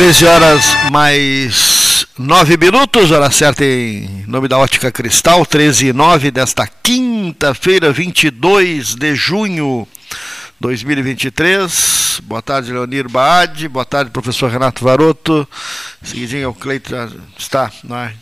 13 horas mais 9 minutos, hora certa em nome da Ótica Cristal, 13 e 9 desta quinta-feira, 22 de junho 2023. Boa tarde, Leonir Baade. Boa tarde, professor Renato Varoto. Seguidinho, o Cleiton está né,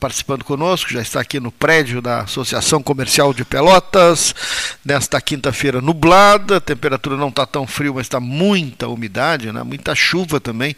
participando conosco, já está aqui no prédio da Associação Comercial de Pelotas. Nesta quinta-feira nublada, a temperatura não está tão frio, mas está muita umidade, né, muita chuva também.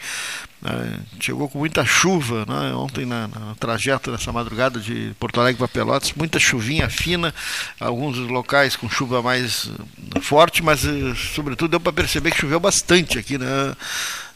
Né? Chegou com muita chuva né? ontem na, na trajeto nessa madrugada de Porto Alegre para Pelotas, muita chuvinha fina, alguns locais com chuva mais eh, forte, mas eh, sobretudo deu para perceber que choveu bastante aqui, né?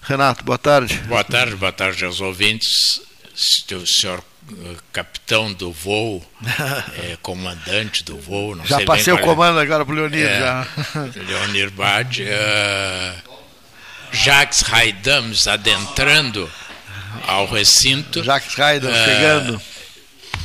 Renato, boa tarde. Boa tarde, boa tarde aos ouvintes. O senhor eh, capitão do voo, é, comandante do voo, não já sei passei o comando agora para o Leonir. É, já. Leonir Bade. Uh, Jacques Raidams adentrando ao recinto. Jacques Raidams uh, chegando.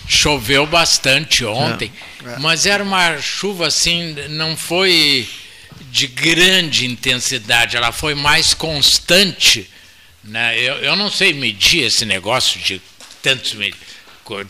Choveu bastante ontem, é, é. mas era uma chuva assim, não foi de grande intensidade, ela foi mais constante. Né? Eu, eu não sei medir esse negócio de tantos,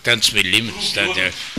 tantos milímetros, tá,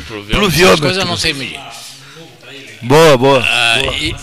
pluviômetro, coisas eu não sei medir. Boa, boa. Uh, boa. E,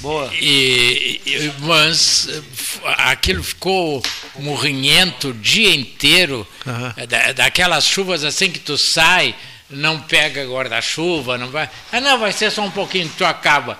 Boa. E, mas aquilo ficou morrinhento o dia inteiro, uhum. da, daquelas chuvas assim que tu sai, não pega guarda-chuva, não vai. Ah, não, vai ser só um pouquinho, tu acaba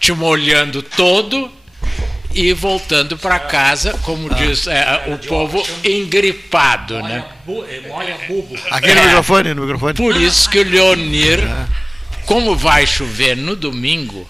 te molhando todo e voltando para casa, como ah. diz é, o povo, engripado, né? Molha bubo. Aquele é, microfone, no microfone. Por isso que o Leonir, como vai chover no domingo,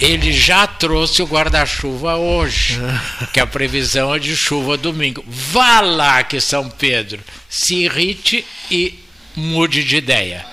ele já trouxe o guarda-chuva hoje, que a previsão é de chuva domingo. Vá lá que São Pedro se irrite e mude de ideia.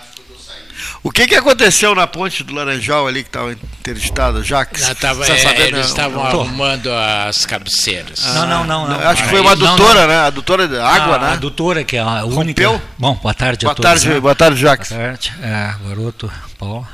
O que, que aconteceu na ponte do Laranjal ali que estava interditada, Jacques? Não, tava, é, sabendo, eles estavam arrumando as cabeceiras. Ah, não, não, não, Acho que foi uma adutora, não, não. né? A adutora de água, ah, né? A adutora que é a única. Rompeu? Bom, boa tarde boa a todos. Tarde, né? Boa tarde, Jacques. Boa tarde, é, garoto, Paulo.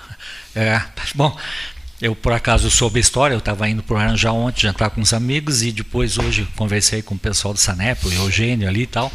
É, bom, eu, por acaso, soube a história, eu estava indo para o Aranjá ontem jantar com uns amigos e depois hoje conversei com o pessoal do Sanep, o Eugênio ali e tal.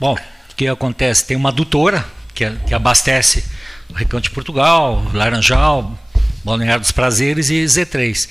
Bom, o que acontece? Tem uma adutora que, que abastece o Recanto de Portugal, Laranjal, Balneário dos Prazeres e Z3.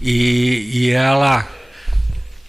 E, e ela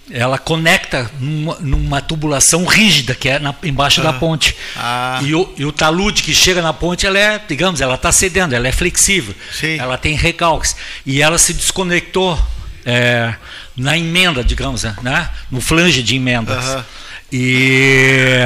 ela conecta numa, numa, tubulação rígida que é na, embaixo ah, da ponte. Ah. E, o, e, o, talude que chega na ponte, ela é, digamos, ela está cedendo, ela é flexível, Sim. ela tem recalques. E ela se desconectou é, na emenda, digamos, né? no flange de emendas. Uh -huh. E,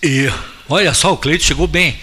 e olha só, o Cleito chegou bem.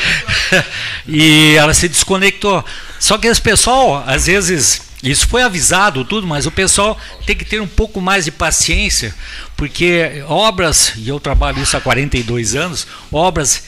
e ela se desconectou. Só que esse pessoal, às vezes isso foi avisado, tudo, mas o pessoal tem que ter um pouco mais de paciência, porque obras, e eu trabalho isso há 42 anos, obras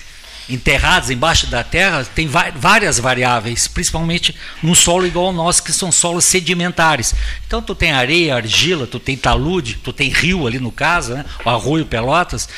enterradas embaixo da terra tem várias variáveis, principalmente num solo igual ao nosso, que são solos sedimentares. Então tu tem areia, argila, tu tem talude, tu tem rio ali no caso, né? o arroio Pelotas,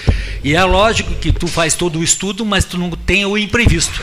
e é lógico que tu faz todo o estudo, mas tu não tem o imprevisto.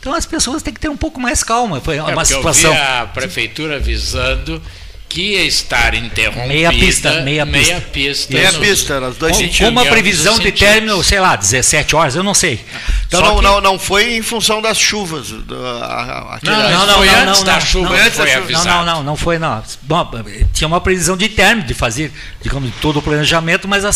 Então as pessoas têm que ter um pouco mais calma. Foi uma é situação. Eu vi a prefeitura avisando que ia estar interrompida. Meia pista, meia pista. Meia pista. Meia no- pista, nas dois Com, sentidos. com uma previsão de sentidos. término, sei lá, 17 horas, eu não sei. Então não, que- não, não foi em função das chuvas. do- a- a- aquele- Não, Não, Isso não, foi não, antes não, da não, chuva não, antes da foi chuva. Não, não, não, não foi não. Bom, tinha uma previsão de término de fazer, digamos, todo o planejamento, mas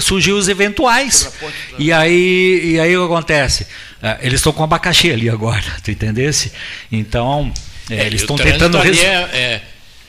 surgiu os eventuais. E aí, e aí o que acontece? Ah, Eles estão com abacaxi ali agora, tu entendesse? Então, é, É, eles estão tentando resolver. é- é-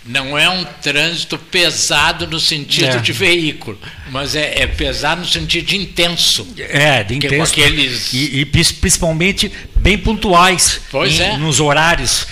não é um trânsito pesado no sentido É. de veículo, mas é, é pesado no sentido de intenso. É, de intenso. aqueles- E, e principalmente bem pontuais Pois em- é. nos horários.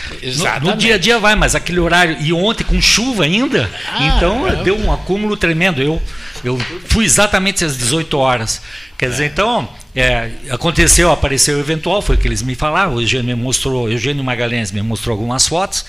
No, no dia a dia vai, mas aquele horário. E ontem com chuva ainda, Ah, então é. deu um acúmulo tremendo. Eu, eu fui exatamente às 18 horas. Quer dizer, então, é, aconteceu, apareceu o eventual, foi o que eles me falaram. O Eugênio me mostrou, Eugênio Magalhães me mostrou algumas fotos.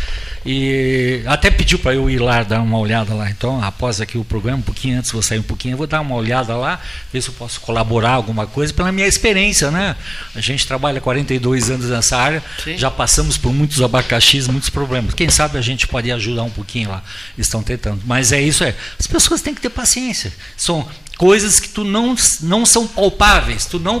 E até pediu para eu ir lá dar uma olhada lá. Então, após aqui o programa, um pouquinho antes, vou sair um pouquinho, eu vou dar uma olhada lá, ver se eu posso colaborar alguma coisa pela minha experiência, né? A gente trabalha 42 anos nessa área, Sim. já passamos por muitos abacaxis, muitos problemas. Quem sabe a gente pode ajudar um pouquinho lá. Estão tentando. Mas é isso, é. As pessoas têm que ter paciência. São coisas que tu não, não são palpáveis, tu não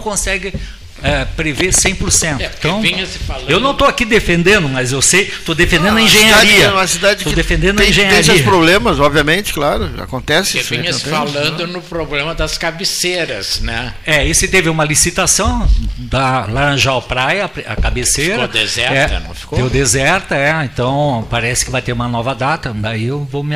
consegue é, prever 100%. É, então, falando- eu não estou aqui defendendo, mas eu sei, estou defendendo a Uma cidade- engenharia. Cidade Estou defendendo tem, a engenharia. tem seus problemas, obviamente, claro, acontece. Porque isso aí vinha se falando no problema das cabeceiras, né? É, esse teve uma licitação da Laranjal Praia, a cabeceira. Ficou deserta, é, não ficou? Deu deserta, é. Então parece que vai ter uma nova data. Daí eu vou me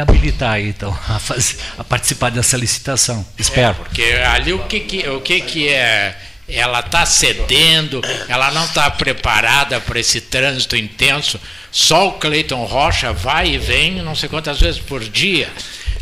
habilitar aí, então, a, fazer, a participar dessa licitação. Espero. Porque ali o que, que, o que, que é. Ela está cedendo, ela não está preparada para esse trânsito intenso. Só o Cleiton Rocha vai e vem não sei quantas vezes por dia.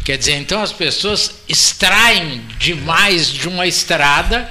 Quer dizer, então as pessoas extraem demais de uma estrada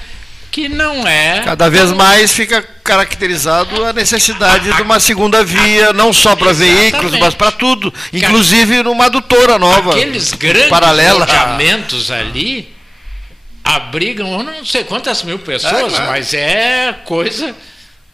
que não é. Cada vez mais fica caracterizado a necessidade de uma segunda via, não só para veículos, mas para tudo, inclusive numa adutora nova, Aqueles grandes paralela. ali abrigam eu não sei quantas mil pessoas, É, claro. mas é coisa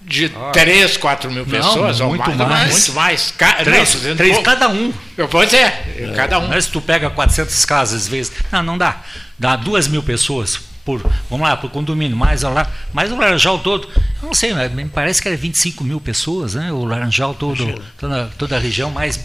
de 3, 4 mil pessoas, ou muito mais, mais. muito mais. Ca- Três, não, dizendo três pouco. cada um. Pois é, cada um. Mas se tu pega 400 casas, às vezes. Não, não dá. Dá duas mil pessoas por, vamos lá, por condomínio, mais lá, mais o Laranjal todo. Eu não sei, mas me parece que era 25 mil pessoas, né? O Laranjal todo, toda, toda a região, mais,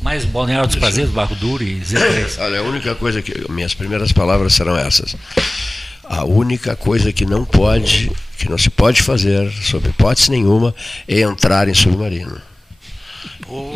mais Balneário dos Prazeres, Barro Duro e Z3. Olha, a única coisa que. Minhas primeiras palavras serão essas. A única coisa que não pode, que não se pode fazer, sob hipótese nenhuma, é entrar em submarino.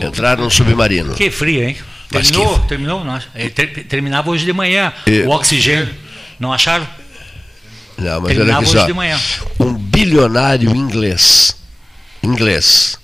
Entrar num submarino. Que frio, hein? Terminou? que- Terminou? Não, é, ter- terminava hoje de manhã. E- O oxigênio. Não acharam? Não, mas olha Terminava aqui hoje só. de manhã. Um bilionário inglês. Inglês.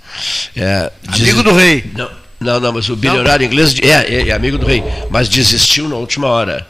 É, diz- Amigo do rei. Não, não, não, mas o bilionário inglês é, é, é amigo do rei, mas desistiu na última hora.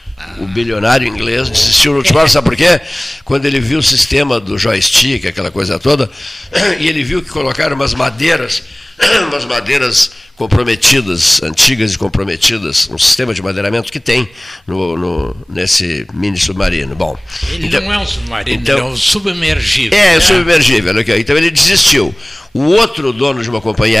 O bilionário inglês desistiu na última hora, sabe por quê? Quando ele viu o sistema do joystick, aquela coisa toda, e ele viu que colocaram umas madeiras, umas madeiras comprometidas, antigas e comprometidas, um sistema de madeiramento que tem no, no- nesse mini submarino. Bom, Ele então- não é um submarino, então- ele é um submergível. é, é submergível. ó. Então ele desistiu. O outro dono de uma companhia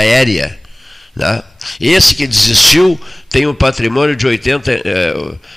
aérea, né, esse que desistiu, tem um patrimônio de 80. eh,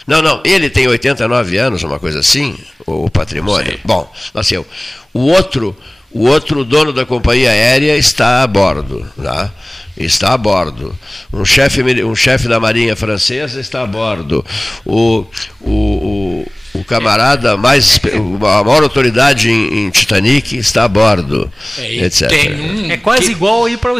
não, não, ele tem 89 anos, uma coisa assim, o, o patrimônio. Bom, nasceu. O outro, o outro dono da companhia aérea está a bordo. Né, está a bordo. Um chefe, um chefe da Marinha Francesa está a bordo. O, o, o, o camarada mais. A maior autoridade em, em Titanic está a bordo. É, etc. tem um É quase que- igual ir para o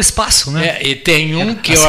espaço, né? É, e tem um que, eu,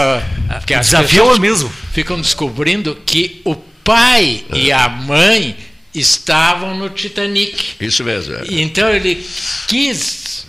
que o as desafio é o mesmo. ficam descobrindo que o pai e a mãe estavam no Titanic. Isso mesmo. é. Então ele quis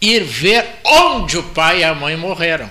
ir ver onde o pai e a mãe morreram.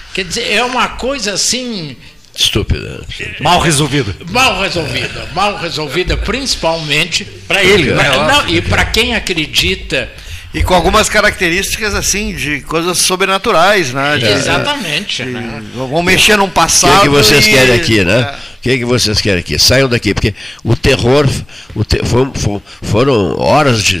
Quer dizer, é uma coisa assim Estúpida. Mal resolvido. mal resolvida, mal resolvida, principalmente Pra ele, né? Não, e para quem acredita E com algumas características assim de coisas sobrenaturais, né? De- exatamente, de- né? Vão mexer num O que, passado. é que vocês e- querem aqui, né? É. O que, é que vocês querem aqui? Saiam daqui, porque o terror, o te- foi- foram horas de,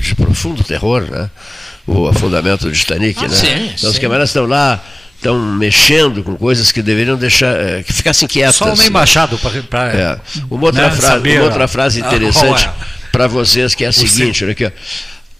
de profundo terror, né? O afundamento do Titanic, Ah, né? sim, então os sim. camaradas estão lá estão mexendo com coisas que deveriam deixar, é, que ficassem quietas. Só uma embaixada para. É. Uma, outra né, frase, uma outra frase interessante a- para vocês, que é a seguinte, olha aqui, ó.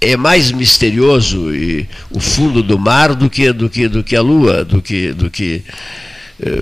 é mais misterioso e, o fundo do mar do que, do que, do que a lua, do que. Do que eh,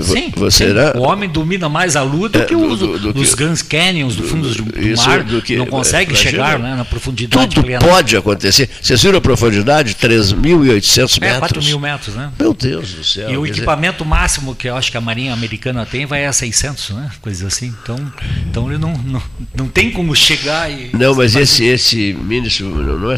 Sim, você, sim. né? o homem domina mais a lua do É, que do- os, do- do dos que- Grand Canyons, do fundo do, do Isso, mar, do que- não consegue imagina. chegar né, na profundidade Tudo plena. pode acontecer. Vocês viram a profundidade? 3.800 É, metros. 4 mil metros, né? Meu Deus do céu. E o quer dizer, equipamento máximo que eu acho que a Marinha Americana tem vai a 600, né? Coisa assim. Então, então ele não, não, não tem como chegar e. Não, mas esse, esse mini, não não é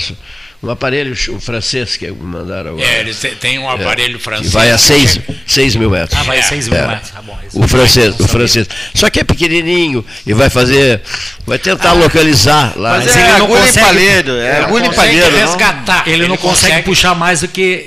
um aparelho um francês que mandaram agora. É, eles têm- um aparelho que francês. vai a que 6, chega- 6 mil metros. Ah, vai a 6 mil É. metros. Tá bom. O francês, não o francês. Só que é pequenininho e vai fazer, vai tentar localizar lá. Mas Mas é ele não agulha consegue- palheiro, é Não agulha e palheiro. não? resgatar. Ele, não consegue, puxar mais do que.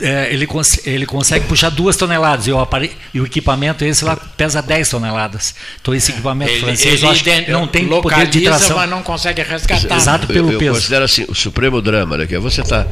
eh, eh, ele, cons- ele consegue puxar duas toneladas. E o, e o equipamento esse lá pesa 10 toneladas. Então esse equipamento Ele, francês ele eu acho que não tem poder localiza, de tração. mas não consegue resgatar. Exato Eu- pelo eu, peso. considero assim, o supremo drama, né? Que é você está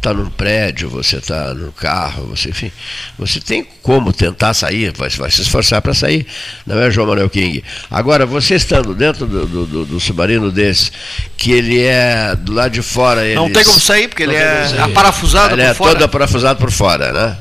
tá num prédio, você está no carro, você, enfim, você tem como tentar sair, vai, vai se esforçar para sair, não é João Manuel King? Agora, você estando dentro do, do, do- submarino desse, que ele é do lado de fora. Não eles- tem como sair, porque não ele é aparafusado Ele por é fora. todo aparafusado por fora, né?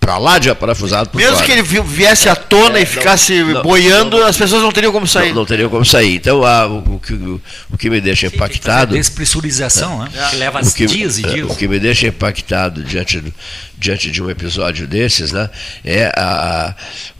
Para lá de aparafusado Mesmo fora. que ele vi- viesse à tona É, e ficasse não, não, boiando, não, as pessoas não teriam como sair. Não, não teriam como sair. Então, ah, o, o que, o, o que me deixa impactado. Despressurização, né? Que leva o que, dias e é, dias. o que me deixa impactado diante, do- diante de um episódio desses, né, é a, a-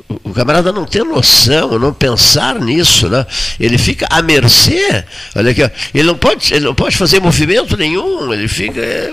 o, o camarada não ter noção, não pensar nisso, né? Ele fica à mercê. Olha aqui, ó, ele não pode, ele não pode fazer movimento nenhum. Ele fica é,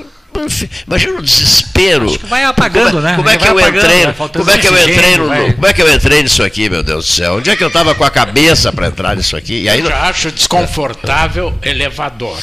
Imagina o desespero. Acho que vai apagando, como, é- né? Como é que vai eu apagando, entrei? Como é que eu entrei no, vai- como é que eu entrei nisso aqui, meu Deus do céu? Onde é que eu estava com a cabeça para entrar nisso aqui? E aí Eu acho desconfortável elevador.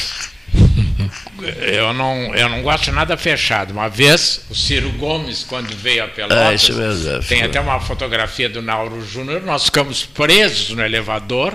Eu não, eu não gosto de nada fechado. Uma vez, o Ciro Gomes, quando veio a Pelotas, É, mesmo, é, tem até uma fotografia do Nauro Júnior, nós ficamos presos no elevador,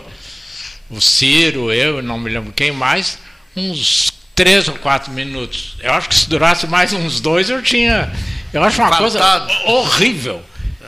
o Ciro, eu, não me lembro quem mais, uns três ou quatro minutos. Eu acho que se durasse mais uns dois, eu tinha. Eu acho uma coisa horrível.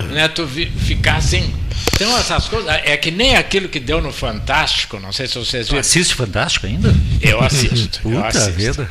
Né, tu vi- ficar assim. Então, essas coisas. É que nem aquilo que deu no Fantástico, não sei se vocês Tu viram. assiste Fantástico ainda? Eu assisto. eu Puta assisto. vida.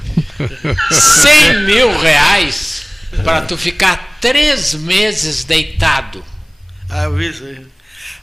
100 mil reais para tu ficar três meses deitado. Ah, eu vi isso aí.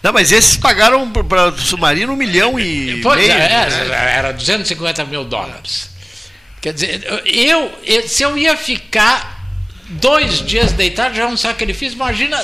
Não, mas esses pagaram para o submarino um milhão e Pois meio. é, né? era 250 mil dólares. Quer dizer, eu, se eu ia ficar dois dias deitado, já é um sacrifício. Imagina,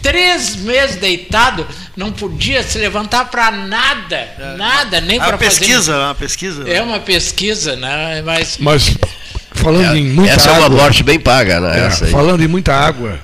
três meses deitado, não podia se levantar para nada, nada, nem É uma para fazer. pesquisa, é uma pesquisa. É uma pesquisa, né? Mas Mas falando em muita Essa é uma água, morte bem paga, né? é, essa aí. falando em muita água,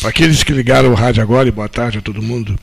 para aqueles que ligaram o rádio agora e boa tarde a todo mundo,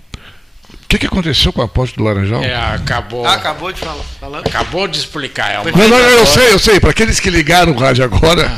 o que, que aconteceu com a ponte do Laranjal? é, acabou, Ah, acabou de falar. Falando. acabou de explicar. É uma Não, não, eu sei, eu sei. Para aqueles que ligaram o rádio agora,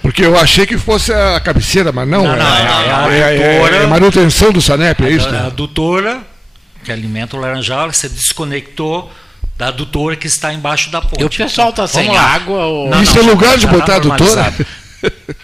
porque eu achei que fosse a cabeceira, mas não. Não, não, é, é a é- é- adutora. é manutenção do Sanep, é isso? A adutora, que alimenta o laranjal, se desconectou da adutora que está embaixo da ponte. E o pessoal está sem água ou. Não, Isso é lugar de tá botar a adutora? normalizado.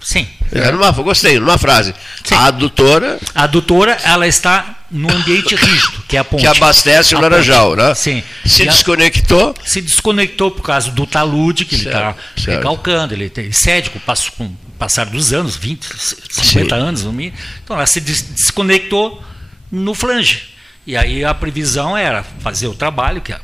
Sim. É, numa, gostei, numa frase. A adutora A adutora, ela está no ambiente rígido, que é a ponte. que abastece o A Laranjal, ponte. né? Sim. Se E a- desconectou, se desconectou por causa do talude que ele está Certo, certo. recalcando, ele, tem- ele cede com com o passar dos anos, 20, 50 anos no mínimo. Então ela se des- desconectou no flange. E aí a previsão era fazer o trabalho, que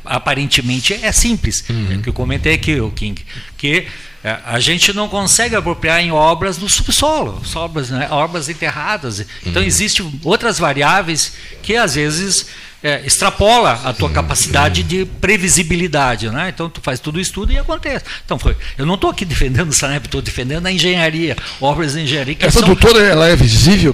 aparentemente é simples, Uhum. é que eu comentei aqui, o King, que a gente não consegue apropriar em obras no subsolo, obras, né, obras enterradas. Uhum. Então existem outras variáveis que às vezes é, extrapola a tua capacidade de previsibilidade, né? Então tu faz tudo isso tudo e acontece. Então foi. Eu não estou aqui defendendo o Sanep, estou defendendo a engenharia, obras de engenharia que Essa são adutora, ela é visível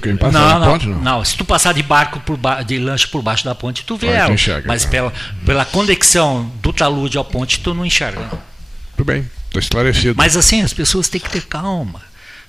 quem passa não, não, ponte? Não. não. Se tu passar de barco por ba- de lanche por baixo da ponte, tu vê tu ela. enxerga, mas tá. pela, pela conexão do talude à ponte, tu não enxerga. Tudo bem, está esclarecido. Mas assim, as pessoas têm que ter calma.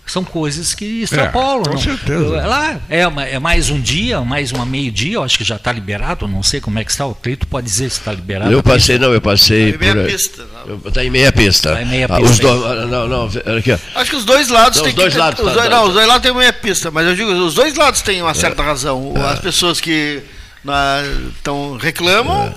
são coisas que extrapolam. É, com não- certeza. Lá é, é mais um dia, mais uma meio-dia, eu acho que já está liberado, não sei como é que está. O Cleito pode dizer se está liberado. Eu passei, não, eu passei Tá em meia pista, não. Está em meia pista. Tá em meia Ah, pista, os é. dois, ah, não, não, olha aqui. Acho que os dois lados Não, têm os dois que. lados, os tá, dois, tá. não, os dois lados têm meia pista, mas eu digo, os dois lados têm uma certa É. razão. As pessoas que na, tão, reclamam É.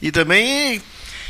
e também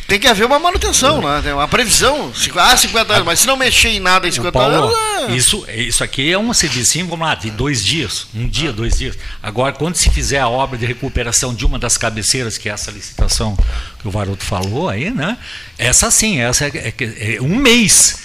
tem que haver uma manutenção, né? Tem uma previsão. Ah, 50 anos, mas se não mexer em nada em 50 Paulo, anos. ah, isso, isso aqui é um servicinho, vamos lá, de dois dias, um dia, dois dias. Agora, quando se fizer a obra de recuperação de uma das cabeceiras, que é essa licitação que o Varoto falou aí, né? Essa sim, essa é, é- é um mês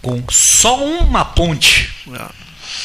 com só uma ponte.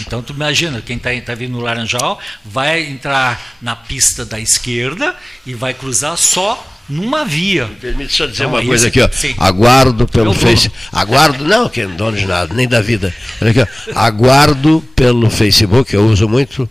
Então tu imagina, quem está tá vindo no Laranjal vai entrar na pista da esquerda e vai cruzar só numa via. Permite só dizer Então, uma é coisa isso aqui, ó. sim. Aguardo pelo Eu vou. Face. Aguardo, não, que não dono de nada, nem da vida. Olha aqui, ó. Aguardo pelo Facebook, eu uso muito.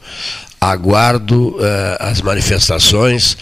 Aguardo eh, as manifestações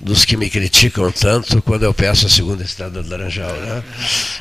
dos que me criticam tanto quando eu peço a segunda estrada do Laranjal, né?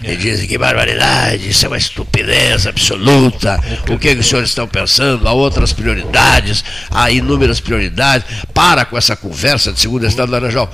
E dizem que barbaridade, isso é uma estupidez absoluta. O que, que os senhores estão pensando? Há outras prioridades, há inúmeras prioridades. Para com essa conversa de segunda estrada do Laranjal.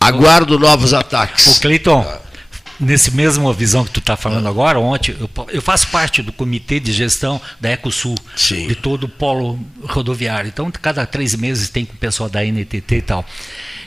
Aguardo novos ataques. Ô Cleiton, nesse mesmo visão que tu está falando agora, ontem, eu, eu faço parte do comitê de gestão da Ecosul, Sim. de todo o polo rodoviário. Então, cada três meses tem com o pessoal da NTT e tal.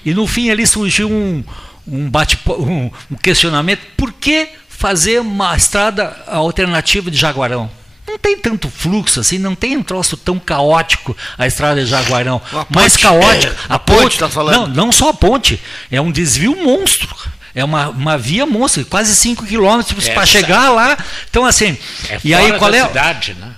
E no fim ali surgiu um, um, bate, um, um questionamento, por que fazer uma estrada alternativa de Jaguarão? Não tem tanto fluxo assim, não tem um troço tão caótico a estrada de Jaguarão. Mais ponte. caótica. É, a ponte, tá falando. Não, não só a ponte, é um desvio monstro. É uma, uma via monstro, quase 5 quilômetros para chegar lá. Então, assim, É e aí fora qual é? cidade, né?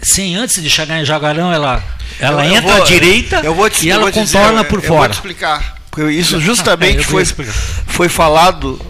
Sim, antes de chegar em Jaguarão, ela, ela eu- eu entra vou- à direita eu vou te- e ela te dizer, contorna eu- por eu vou fora. te explicar. Porque isso justamente vou foi, explicar. foi falado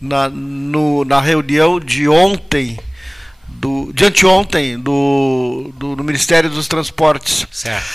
na, no- na reunião de ontem, do, de anteontem, do, do, do Ministério dos Transportes. Certo.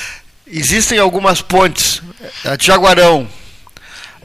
Existem algumas pontes, a de Jaguarão,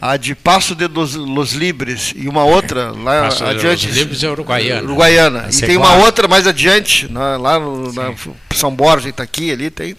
a de Passo de dos, Los Libres e uma outra lá Passo de adiante. Los Libres é Uruguaiana. Uruguaiana. A E tem uma outra mais adiante, na- lá no na São Borja, Itaqui, ali tem,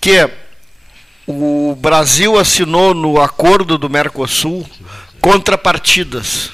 que é o Brasil assinou no acordo do Mercosul contrapartidas.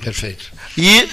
Perfeito. E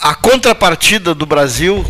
a contrapartida do Brasil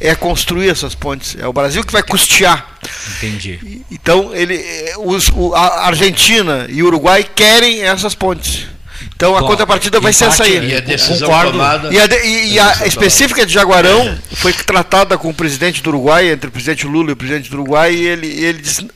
é construir essas pontes. É o Brasil que vai custear. Entendi. Então, ele, os, a Argentina e o Uruguai querem essas pontes. Então, a Bom, contrapartida vai ser essa aí. E a decisão Concordo. tomada. E a, de- e- e a específica de Jaguarão foi tratada com o presidente do Uruguai, entre o presidente Lula e o presidente do Uruguai, e ele, ele disse: "Ah,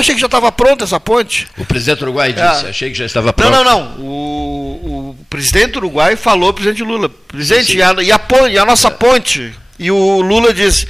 Achei que já estava pronta essa ponte. O presidente do Uruguai disse, É. achei que já estava Não, pronto. não, não. O, o presidente do Uruguai falou ao presidente Lula: Presidente, e a, e a ponte, e a nossa ponte? E o Lula disse: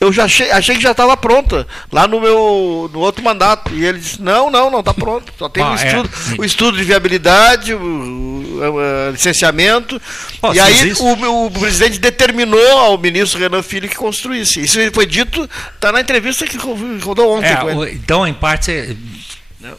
Eu já achei, achei que já estava pronta, lá no meu no outro mandato. E ele disse: Não, não, não está pronto. Só tem Ah, o é. estudo, o estudo de viabilidade, o, o- o licenciamento. Ó, e aí o, o presidente determinou ao ministro Renan Filho que construísse. Isso foi dito, está na entrevista que rodou ontem É, então, em parte, é,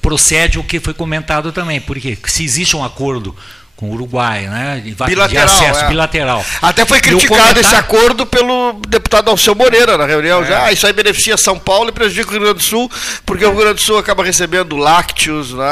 procede o que foi comentado também, porque se existe um acordo com o Uruguai, né, de, va- de Bilateral, acesso é. bilateral. Até foi criticado esse acordo pelo deputado Alceu Moreira na reunião. É. Já, ah, isso aí beneficia São Paulo e prejudica o Rio Grande do Sul, porque o Rio Grande do Sul acaba recebendo lácteos, né,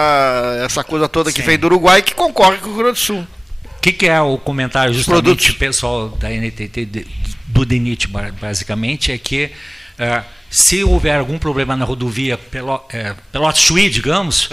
essa coisa toda que Sim. vem do Uruguai que concorre com o Rio Grande do Sul. O que, que é o comentário justamente produtos. pessoal da NTT, do DENIT, ba- basicamente, é que eh, se houver algum problema na rodovia Pelo, eh, Pelotas-Chuí, digamos,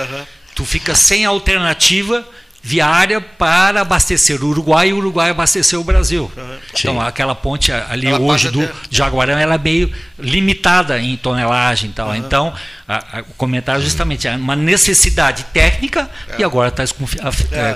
tu fica sem alternativa viária para abastecer o Uruguai e o Uruguai abastecer o Brasil. Então, aquela ponte ali Ela hoje do até- Jaguarão, ela é meio limitada em tonelagem e tal. Então, a- a- o comentário justamente é uma necessidade técnica e agora está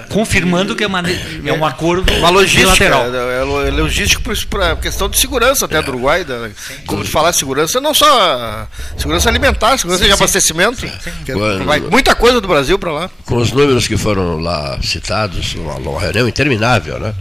confirmando que é, uma é um acordo Uma logística, bilateral. é, é lo- é logístico para questão de segurança até do Uruguai. Da, como tu falar segurança, não só segurança alimentar, segurança de abastecimento. que Quando- vai muita coisa do Brasil para lá. Com os números que foram lá citados, uma, uma reunião interminável, né?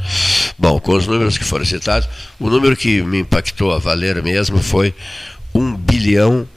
Bom, com os números que foram citados, o número que me impactou a valer mesmo foi 1 bilhão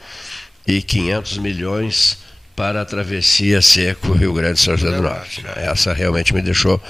e 500 milhões para a travessia seco Rio Grande São José do Norte. Essa realmente me deixou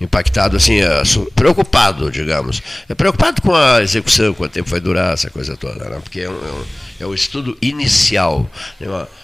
impactado, assim, é, preocupado, digamos. É preocupado com a execução, quanto tempo vai durar essa coisa toda, né? porque é um, é um é o estudo inicial.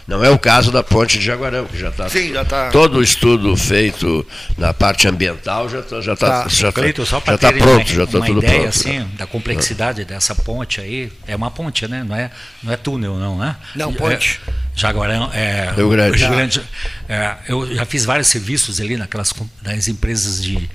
Não é o caso da ponte de Jaguarão, que já está tá... todo o estudo feito na parte ambiental já está já tá, tá. já tá, só já tá pronto, uma, já está tudo ideia, pronto. Assim, né? da complexidade é. dessa ponte aí, é uma ponte, né? Não é, não é túnel, não, né? Não, ponte. É, Jaguarão é Rio Grande. Rio Grande é, eu já fiz vários serviços ali naquelas nas empresas de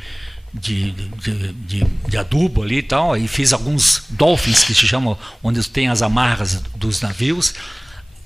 de, de, de, de, adubo ali e tal, e fiz alguns dolphins que se chamam, onde tem as amarras dos navios.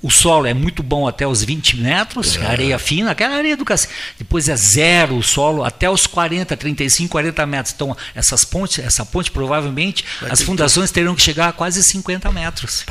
O solo é muito bom até os 20 metros, é. areia fina, aquela areia do cacete. Depois é zero o solo até os 40, 35, 40 metros. Então, essas pontes, essa ponte provavelmente, Vai as fundações que... terão que chegar a quase 50 metros.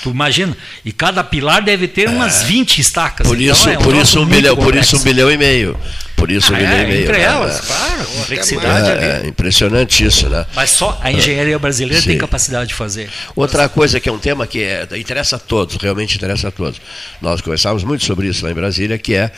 Tu imagina? E cada pilar deve ter é. umas 20 estacas. Por então, isso, é um por isso um bilhão, por isso um bilhão e meio. Por isso ah, um bilhão é, meio. Entre né? elas, claro, complexidade é, é, impressionante isso, né? Mas só a engenharia brasileira Sim. tem capacidade de fazer. Outra coisa que é um tema que é, interessa a todos, realmente interessa a todos. Nós conversávamos muito sobre isso lá em Brasília, que é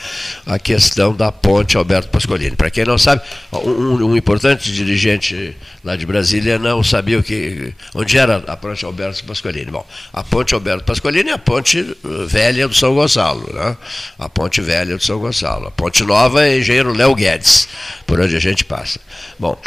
a questão da ponte Alberto Pascolini. Para quem não sabe, um, um, importante dirigente lá de Brasília não sabia o que, onde era a ponte Alberto Pascolini. Bom, a ponte Alberto Pascolini é a ponte uh, velha do São Gonçalo, né? A ponte velha do São Gonçalo. A ponte nova é engenheiro Léo Guedes, por onde a gente passa. Bom,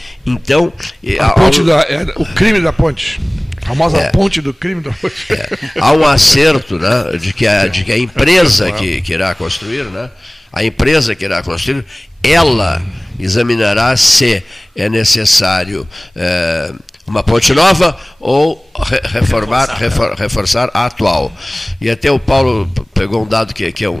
então. A ponte da, é, o crime da ponte. A famosa é, ponte do crime da ponte. É, há um acerto né, de, que a, de que a empresa que, que irá construir, né, a empresa que irá construir, ela examinará se é necessário é, uma ponte nova ou reformar, reforçar, reforçar a atual. E até o Paulo pegou um dado que, que é um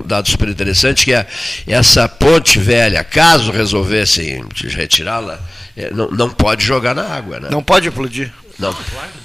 dado super interessante, que é essa ponte velha, caso resolvessem retirá-la, é, não, não pode jogar na água. Né? Não pode implodir. Não.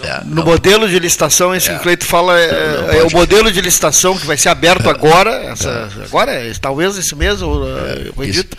É, no não. modelo de licitação, esse é. Cleito fala, é, não, é, o modelo de licitação que vai ser aberto agora, essa, agora, é, talvez esse mês, ou, é, foi dito,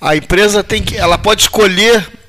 a empresa tem que, ela pode escolher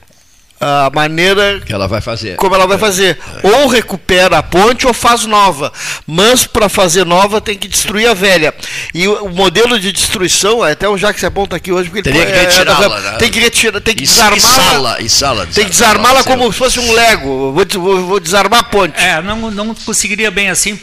a maneira que ela vai fazer. Como ela vai fazer. É. Ou recupera a ponte ou faz nova. Mas para fazer nova tem que destruir a velha. E o, modelo de destruição, até o Jacques é bom estar aqui hoje porque Teria ele que retirá-la, né? tem que retirar, tem que desarmá-la. E sala, tem que desarmá-la como se fosse um Lego. Vou, vou, vou, desarmar a ponte. É, não, não conseguiria bem assim.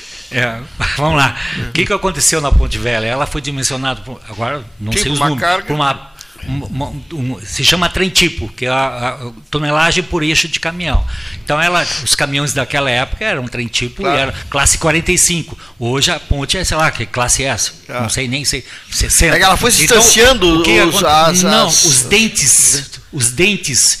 É, vamos lá. O que, que aconteceu na Ponte Velha? Ela foi dimensionada, por, agora não tipo sei os números, por uma um, um, se chama trem tipo, que é a, a, tonelagem por eixo de caminhão. Então ela, os caminhões daquela época eram trem tipo claro. e era classe 45. Hoje a ponte é, sei lá, que é classe S. Ah. Não sei nem sei. 60. É ela foi se então, distanciando então, os, as, Não, as... os dentes, os dentes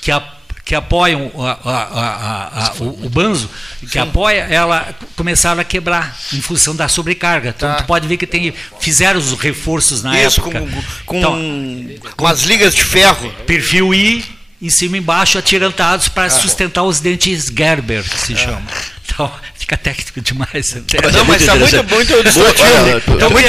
que a que apoiam a, a, a, o, o, banzo, que Sim. apoia, ela começaram a quebrar em função da sobrecarga. Então tá. tu pode ver que tem, fizeram os reforços na Isso, época. Com, com, então, com as ligas de ferro. Perfil I, em cima e embaixo, atirantados para ah. sustentar os dentes Gerber, que se ah. chama. Então, fica técnico demais. Até. Não, mas está muito, muito ilustrativo. Está muito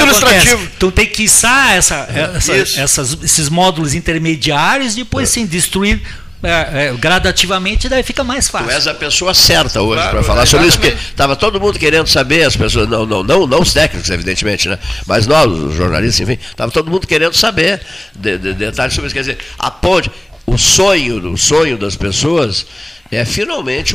ilustrativo. Então tem que içar essa, essa, essas, esses módulos intermediários e depois sim destruir é, é, gradativamente, daí fica mais fácil. Tu és a pessoa certa hoje claro, para falar sobre isso, porque estava todo mundo querendo saber, as pessoas, não, não, não, não os técnicos, evidentemente, né? mas nós, os jornalistas, enfim, estava todo mundo querendo saber de, de, detalhes sobre isso. Quer dizer, a ponte, o sonho, o sonho das pessoas é finalmente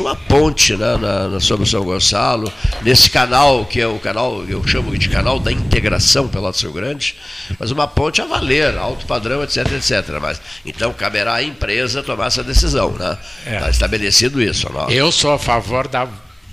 uma ponte né, na, na, sobre São Gonçalo, nesse canal que é o canal, eu chamo de canal da integração pelo Rio Grande, mas uma ponte a valer, alto padrão, etc, etc. Mas, então caberá à empresa tomar essa decisão. Está né? é. Tá estabelecido isso. Não? Eu sou a favor da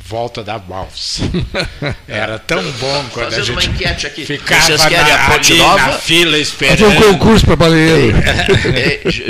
volta da balsa. Era tão bom quando Fazendo a gente uma enquete aqui. ficava Vocês querem na, a ponte nova? na fila esperando. Fazer um concurso para baleeiro.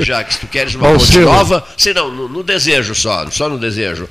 Jacques, tu queres uma ponte nova? Sim, não, no, no, desejo só, só no desejo.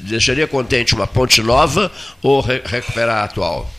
Deixaria contente uma ponte nova ou re recuperar a atual?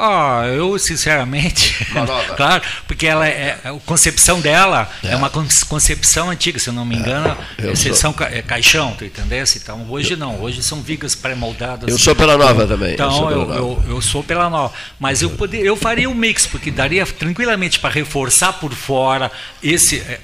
Ah, eu sinceramente, claro, porque ela é, a concepção dela é. é. uma concepção antiga, se eu não me engano, é, são é caixão, tu entendesse? Então hoje não, hoje são vigas pré-moldadas. Eu sou pela nova também. Então eu, eu, eu, eu, sou pela nova, mas eu poder, eu faria um mix porque daria tranquilamente para reforçar por fora esse, é,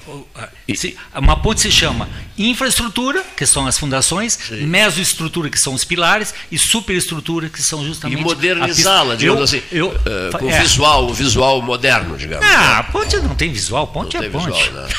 esse, uma ponte se chama infraestrutura, que são as fundações, Sim. mesoestrutura, que são os pilares, e superestrutura, que são justamente. E modernizá-la, digamos assim eu, uh, com é. visual, visual moderno, digamos. Ah, né? ponte não tem visual, ponte não é ponte. Visual, né?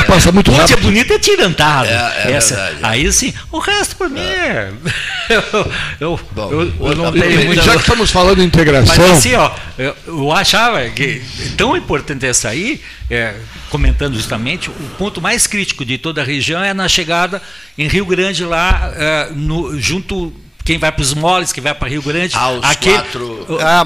é, Passa muito ponte é rápido. é bonita é tirantado. É, é Essa, verdade, aí sim, o resto por mim é. eu, eu, Bom, eu, eu não tenho muito. Já que estamos falando de integração. Mas assim, ó, eu, eu achava que tão importante essa aí, é, comentando justamente, o ponto mais crítico de toda a região é na chegada em Rio Grande, lá é, no, junto quem vai para os moles, quem vai para Rio Grande. Ah, os aqui, quatro... ah,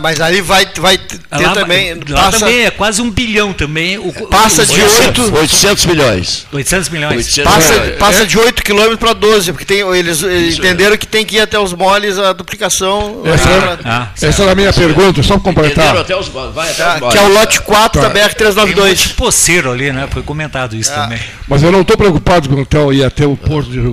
mas aí vai, vai ter lá, também. Lá passa, também é quase um bilhão também. O, passa de 8, 800 milhões. 800 milhões. 800 passa, milhões. passa de 8 quilômetros para 12, porque tem, eles, eles entenderam que tem que ir até os moles a duplicação. Essa, era, ah, essa era a minha pergunta, só para completar. Até os, vai até os moles, que é o lote 4 tá. da BR-392. Tem poceiro ali, né? Foi comentado isso ah. também. Mas eu não estou preocupado com o ir até o Porto de Rio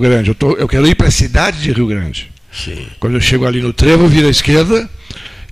Grande. Eu, tô, eu quero ir para a cidade de Rio Grande. Sim. Quando eu chego ali no trevo, viro à esquerda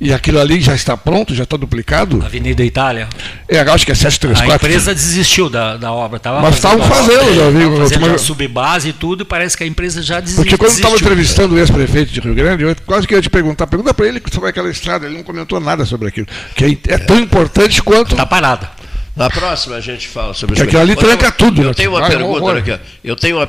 e aquilo ali já está pronto, já está duplicado. Avenida Itália. É, acho que é 734. A empresa desistiu da, da obra. Tava Mas estavam fazendo, já vi. Fazendo uma... subbase e tudo, e parece que a empresa já desistiu. Porque quando eu estava entrevistando o ex-prefeito de Rio Grande, eu quase que ia te perguntar, pergunta para ele sobre aquela estrada, ele não comentou nada sobre aquilo. Que é, é tão importante quanto. Está parada. Na próxima a gente fala sobre isso. Porque ali tranca eu, tudo. Eu, né? tenho uma pergunta, aqui, eu tenho uma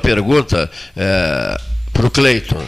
pergunta é, para o Cleiton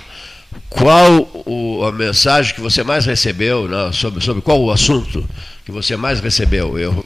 qual o, a mensagem que você mais recebeu, né, sobre, sobre qual o assunto que você mais recebeu? Eu,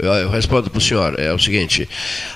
eu, eu respondo para o senhor, é o seguinte,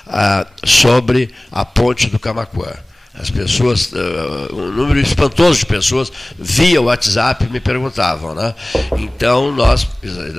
ah, sobre a ponte do Camacuã. As pessoas, uh, um número espantoso de pessoas via WhatsApp me perguntavam, né? Então nós,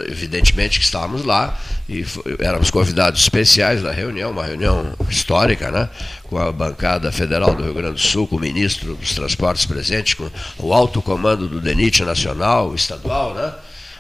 evidentemente que estávamos lá e éramos convidados especiais da reunião, uma reunião histórica, né? Com a bancada federal do Rio Grande do Sul, com o ministro dos transportes presente, com o alto comando do DENIT nacional, estadual, né?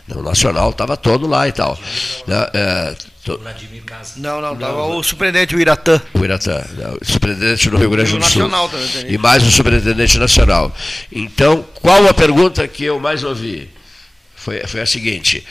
O nacional estava todo lá e tal. Né? É, to... Não, não, estava o superintendente, o Iratã. O Iratã, não, o superintendente do Rio Grande do Sul. e mais o superintendente nacional. Então, qual a pergunta que eu mais ouvi? Foi, foi a seguinte.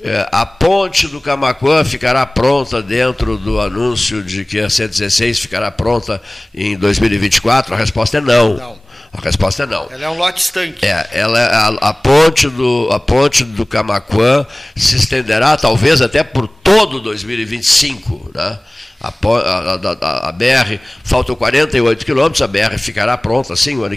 É, a ponte do Camacuã ficará pronta dentro do anúncio de que a 116 ficará pronta em 2024? A resposta é não. Não. A resposta é não. Ela é um lote estanque. É, ela, é a, a, ponte do, a ponte do Camacuã se estenderá talvez até por todo 2025. Né? A, a, a, a, BR, faltam 48 quilômetros, a BR ficará pronta sim o ano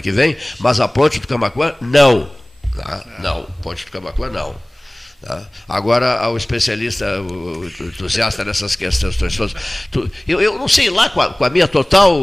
que vem, mas a ponte do Camacuã não. Tá? Não, ponte do Camacuã não. Tá? Agora, ao especialista, o, entusiasta nessas questões todas, eu, eu não sei lá, com a, com a, minha total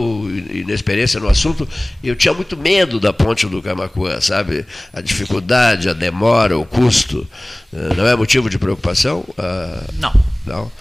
inexperiência no assunto, eu tinha muito medo da ponte do Camacuã, sabe? A dificuldade, a demora, o custo. Eh, não é motivo de preocupação? Ah, não. Não.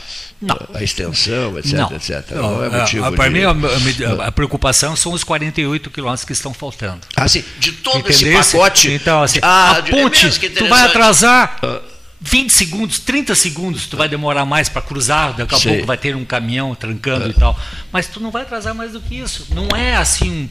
Não. A extensão, etc, não. etc. Não, é motivo Para de... mim, a, a, preocupação são os 48 quilômetros que estão faltando. Ah, sim. De todo Entendeu? esse pacote. Então, assim, ah, a ponte, é tu vai atrasar. Ah 20 segundos, 30 segundos, tu vai demorar mais para cruzar, daqui a pouco vai ter um caminhão trancando é. e tal. Mas tu não vai atrasar mais do que isso. Não é assim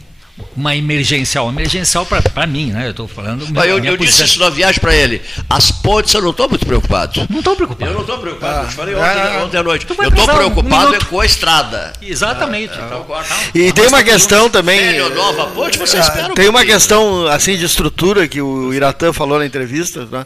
uma emergencial. Emergencial para mim, né? Eu estou falando. Minha, eu, eu disse isso na viagem para ele. As pontes eu não estou muito preocupado. Não estou preocupado. Eu não estou preocupado. Ah, eu te falei ontem, ah, ontem à noite. Eu estou preocupado um é com a estrada. Exatamente. Ah, então, e tem uma questão também. Velho, nova ponte, você ah, espera um Tem uma questão assim de estrutura que o Iratã falou na entrevista, né,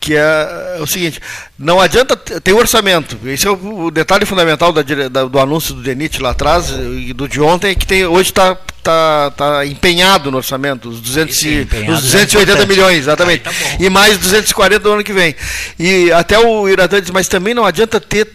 que é, é o seguinte: não adianta ter orçamento. Esse é o, detalhe fundamental da, da, do anúncio do DENIT lá atrás e do de ontem, é que tem, hoje está tá, tá empenhado no orçamento, os, 200 Sim, os 280 é milhões, exatamente. Tá e mais 240 do ano que vem. E até o Iratã diz, mas também não adianta ter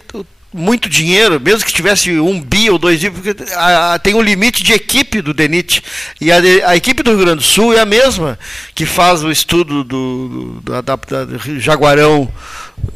muito dinheiro, mesmo que tivesse um bi ou dois bi, porque a, a, tem um limite de equipe do DENIT. E a, a, equipe do Rio Grande do Sul é a mesma que faz o estudo do, do da, da, da Jaguarão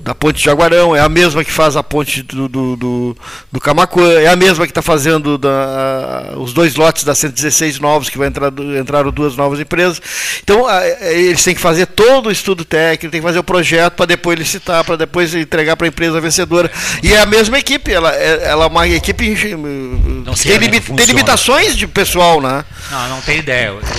da ponte de Jaguarão, é a mesma que faz a ponte do, do, do, do Camacuã, é a mesma que está fazendo da, os dois lotes da 116 novos, que vai entrar, entraram duas novas empresas. Então, a, eles têm que fazer todo o estudo técnico, tem que fazer o projeto para depois licitar, para depois entregar para a empresa vencedora. E é a mesma equipe, ela, é, ela é uma equipe. Tem, limi, tem, limitações de pessoal, né? Não, não tem ideia. Eu,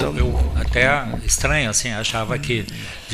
eu, eu até estranho, assim, achava que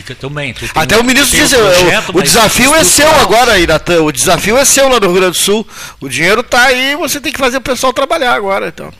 também. Até o ministro disse, um o, o desafio é seu agora, Iratã. O desafio é seu lá no Rio Grande do Sul. O dinheiro está aí, você tem que fazer o pessoal trabalhar agora, então.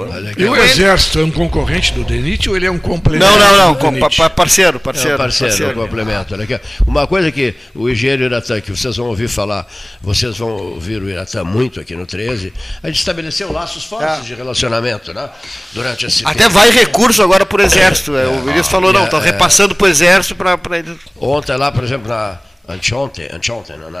E o Exército é um concorrente do DENIT ou ele é um complemento? Não, não, não. Com, pa- parceiro, parceiro. É um parceiro, um complemento. Olha aqui. Uma coisa que o engenheiro Iratã, que vocês vão ouvir falar, vocês vão ouvir o Iratã muito aqui no 13, a gente estabeleceu laços fortes É. de relacionamento, né? Durante esse Até tempo. vai recurso agora por exército. é, o ministro falou, não, é, estão é. repassando para o exército para eles. Ontem lá, por exemplo, na anteontem, anteontem na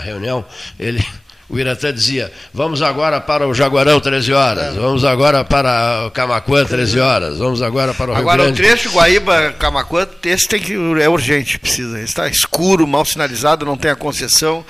reunião, ele, o Iratã dizia, vamos agora para o Jaguarão 13 horas, vamos agora para o Camacuã 13 horas, vamos agora para o Agora o Rio Grande. trecho Guaíba Camacuã, esse tem que é urgente, precisa. Está escuro, mal sinalizado, não tem a concessão.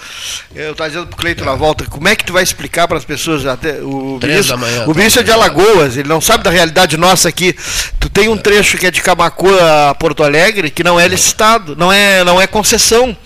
Eu estava dizendo para o Cleito na volta, como é que tu vai explicar para as pessoas até o ministro, manhã, o ministro é de tá. Alagoas, ele não sabe da realidade nossa aqui. Tu tem um trecho que é de Camacuã a Porto Alegre que não é licitado, não é não é concessão.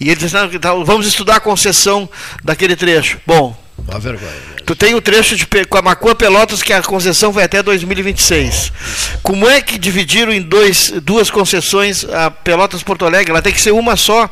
E ele diz, não, que tal, vamos estudar a concessão daquele trecho. Bom, Uma vergonha. né? Tu tem o trecho de Camacuã Pelotas que a concessão vai até 2026. Como é que dividiram em dois, duas concessões a Pelotas Porto Alegre? Ela tem que ser uma só.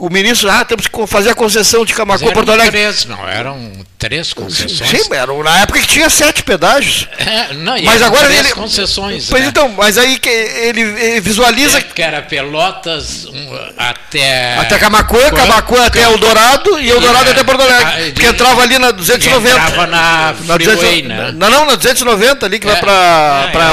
O ministro, ah, temos que fazer a concessão de eram Porto Alegre. três, não, eram três concessões. Sim, era na época que tinha sete pedágios. É, não, e Mas eram agora três ele. concessões. Pois né? então, mas aí que ele, ele visualiza É, porque era Pelotas um, até. até Camacuã, Camacuã até Eldorado e Eldorado É, até Porto Alegre. e- Porque entrava ali na 290. Entrava na Na Freeway, 200 né? Não, não, na 290 ali que vai É. para É, para é,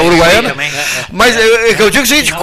Uruguaiana. também. Mas eu, eu digo o seguinte,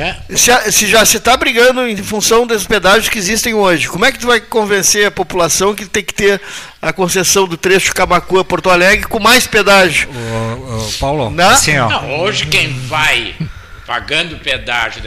É. se, se já se está brigando em função dos pedágios que existem hoje, como é que tu vai convencer a população que tem que ter a concessão do trecho Camacuã Porto Alegre com mais pedágio? Ô, ô, Paulo, Né? assim, ó. Não, hoje quem vai pagando pedágio,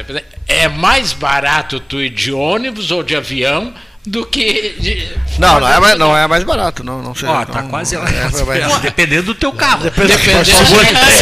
é mais barato tu ir de ônibus ou de avião do que de. Não, não é mais, não é mais barato, não, não sei. Ó, tá não- quase lá. é, vai- vai- Dependendo do teu carro. Dependendo-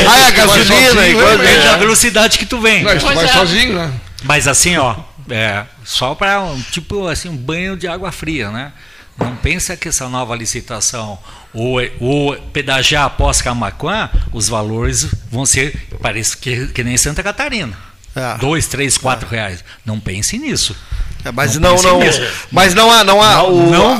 Ah, é a gasolina e é, coisa. Depende da velocidade que tu vem. Não, Pois vai é. sozinho, né? Mas assim, ó, é, só para um tipo assim, um banho de água fria, né? Não pensa que essa nova licitação ou, ou pedagiar após Camaquã, os valores vão ser, parece que, que nem Santa Catarina. É. Dois, três, quatro reais. Não pense nisso. É, mas Não não, não, pense mesmo. mas não há, não há Não, o, não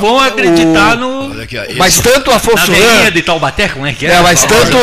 vão acreditar o- no. Olha aqui, ó, Mas tanto Na Afonso Ram, de Taubaté, como é que é? É, mas tanto,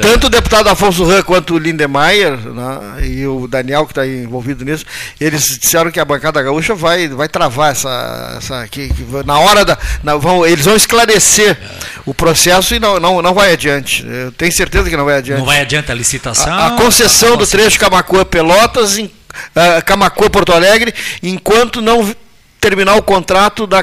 tanto o deputado Afonso Ram quanto o Lindemeyer né, e o Daniel, que está envolvido nisso, eles disseram que a bancada gaúcha vai, vai travar essa. essa que, que na hora da. na- vão, eles vão esclarecer o processo e não, não, não vai adiante. Eu tenho certeza que não vai adiante. Não vai adiante a licitação. A, a concessão do trecho Camacuã Pelotas, em, ah, Camacuã Porto Alegre, enquanto não terminar o contrato da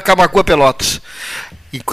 Camacuã Pelotas.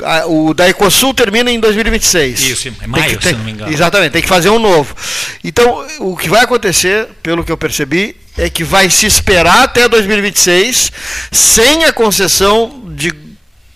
Ah, o da Ecosul termina em 2026. Isso, em Tem maio, que- se tem- não me engano. Exatamente, tem que fazer um novo. Então, o que vai acontecer, pelo que eu percebi, é que vai se esperar até 2026, sem a concessão de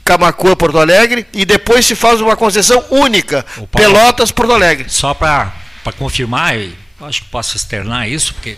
Camacuã Porto Alegre, e depois se faz uma concessão única, O Paulo- Pelotas Porto Alegre. Só para confirmar, eu acho que posso externar isso, porque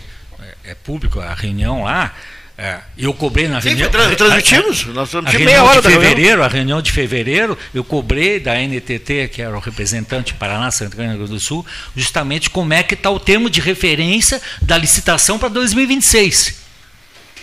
é, público a reunião lá. é, eu cobrei na Sim, reunião. tra- transmitimos. Nós transmitimos meia hora de da reunião. fevereiro, a reunião de fevereiro, eu cobrei da NTT, que era o representante Paraná, Santa Catarina do Sul, justamente como é que está o termo de referência da licitação para 2026.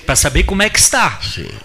Para saber como é que está.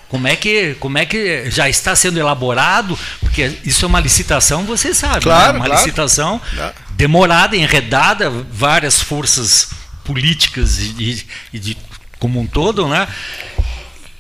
Como é que, como é que já está sendo elaborado, porque isso é uma licitação, você sabe, Claro, né? uma claro. licitação Claro. demorada, enredada, várias forças políticas e, de- e de como um todo, né?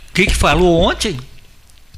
O que, que falou ontem?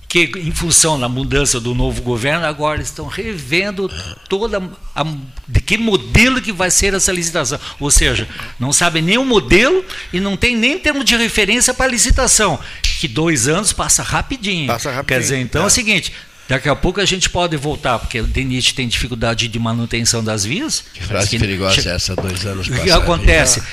Que em função da mudança do novo governo, agora estão revendo toda a, de que modelo que vai ser essa licitação. Ou seja, não sabem nem o modelo e não tem nem termo de referência para a licitação. Que dois anos passa rapidinho. Passa rapidinho, Quer dizer, então é, é. o seguinte. Daqui a pouco a gente pode voltar, porque o DENIT tem dificuldade de manutenção das vias. Que frase Que- perigosa che- é essa, dois anos o que acontece?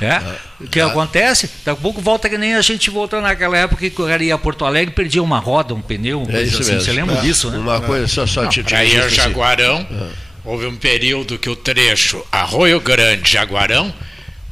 é? O que acontece? Daqui a pouco volta que nem a gente voltou naquela época que o cara ia a Porto Alegre perdia uma roda, um pneu, uma É coisa isso assim. mesmo. Você lembra É. disso, né? Uma coisa, só, só te, Para ir assim. Jaguarão, houve um período que o trecho Arroio Grande Jaguarão,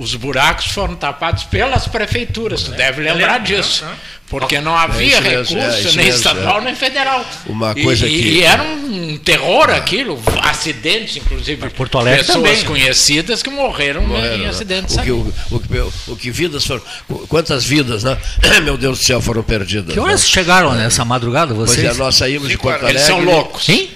os buracos foram tapados pelas prefeituras. Tu deve lembrar disso. Porque não havia mesmo, é, recurso, nem mesmo, estadual, é. nem federal. Uma E- coisa e, que- E era um terror aquilo, acidentes, inclusive. Porto Alegre pessoas também. conhecidas que morreram, né, Morreram, em né? acidentes. o que, o, o, que- o que vidas foram. Quantas vidas, né? Meu Deus do céu, foram perdidas. Que horas né? chegaram nessa madrugada Pois vocês? é, nós saímos de Porto Alegre. Eles são loucos. Sim?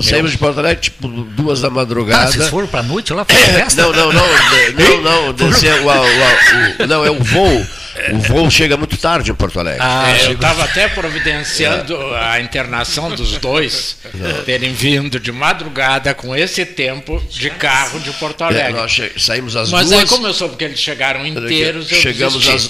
Saímos de Porto Alegre, tipo, duas da madrugada. Ah, vocês foram para a noite lá? Festa? Não, não, não, não, não, descer, o, o, o, não, é o voo. O voo chega muito tarde em Porto Alegre. Ah, é, eu estava até providenciando é. a internação dos dois, é. terem vindo de madrugada com esse tempo de carro de Porto é, Alegre. nós saímos às Mas duas. Mas aí, como eu soube que eles chegaram inteiros, eu chegamos às,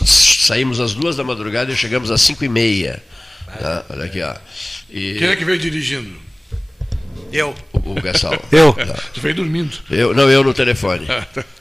Saímos às duas da madrugada e chegamos às cinco e meia. Tá? Olha aqui, ó. E... Quem é que veio dirigindo? Eu. O, o Gassal. Eu. Você veio dormindo. Eu, não, eu no telefone.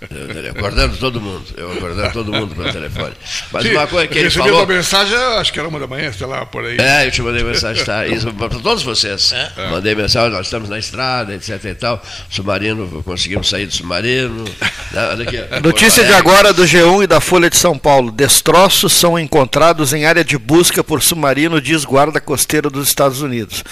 Eu, acordando todo mundo. Eu acordando todo mundo pelo telefone. Mas Sim, uma coisa que ele falou... uma mensagem, acho que era uma da manhã, sei lá, por aí. É, eu te mandei mensagem, tá? Isso para todos vocês. É. Mandei mensagem, nós estamos na estrada, etc e tal. Submarino, conseguimos sair do submarino. Né, olha aqui, Notícia de agora do G1 e da Folha de São Paulo. Destroços são encontrados em área de busca por submarino, diz guarda costeira dos Estados Unidos.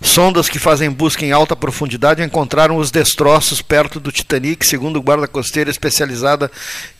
Sondas que fazem busca em alta profundidade encontraram os destroços perto do Titanic, segundo guarda costeira especializada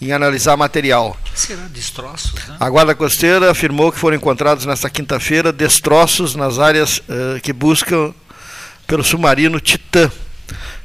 em analisar material. O que será destroços? Né? A guarda costeira afirmou que foram encontrados nesta quinta-feira destroços nas áreas uh, que buscam pelo submarino Titã.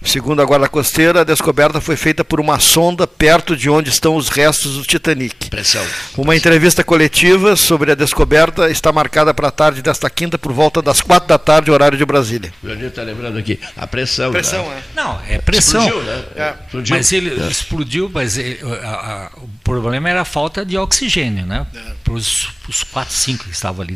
Segundo a Guarda Costeira, a descoberta foi feita por uma sonda perto de onde estão os restos do Titanic. Pressão. Uma entrevista coletiva sobre a descoberta está marcada para a tarde desta quinta, por volta das quatro da tarde, horário de Brasília. O Leonir está lembrando aqui, a pressão. Pressão, né? é. Não, é pressão. Explodiu, né? É. Explodiu. Mas ele é. explodiu, mas ele, a, a, o problema era a falta de oxigênio, né? É. Para os quatro, cinco que estavam ali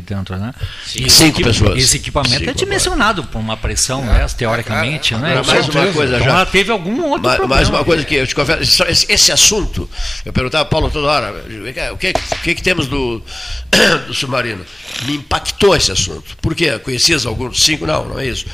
dentro, né? Sim. Cinco pessoas. Esse equipamento cinco é dimensionado por uma pressão, é. né? Teoricamente, né? Mais uma coisa então, já. Teve algum outro mais, problema. Mais uma coisa que eu te confesso, esse, assunto, eu perguntava Paulo toda hora, o que, o que, que temos do, do submarino? Me impactou esse assunto. Por quê? Conhecias alguns? Cinco? Não, não é isso.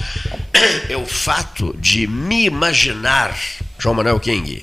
É o fato de me imaginar, João Manuel King,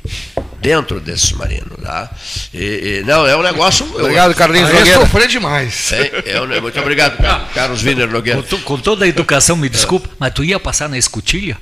dentro desse submarino. Tá? E, e, não, é um negócio. Obrigado, Carlinhos Nogueira. Eu sofri demais. É, é um, muito obrigado, Carlos Wiener Nogueira. Com, com, toda a educação, me desculpa, mas tu ia passar na escotilha?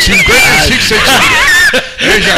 55 centímetros. Veja,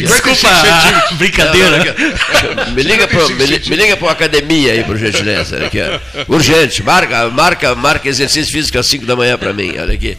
Desculpa, centímetros. brincadeira. Me liga para me, me liga para academia aí, por gentileza. Aqui, Urgente, marca, marca, marca exercício físico às 5 da manhã para mim. Olha aqui.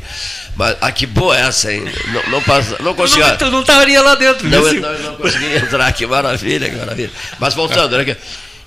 Mas ah, que boa essa, hein? Não, não, passa, não consegui. Não, tu não estaria lá dentro, não, não, não consegui entrar, que maravilha, que maravilha. Mas voltando, aqui.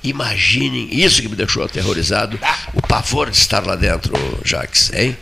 Imaginem, isso que me deixou aterrorizado, o pavor de estar lá dentro, Jax, hein?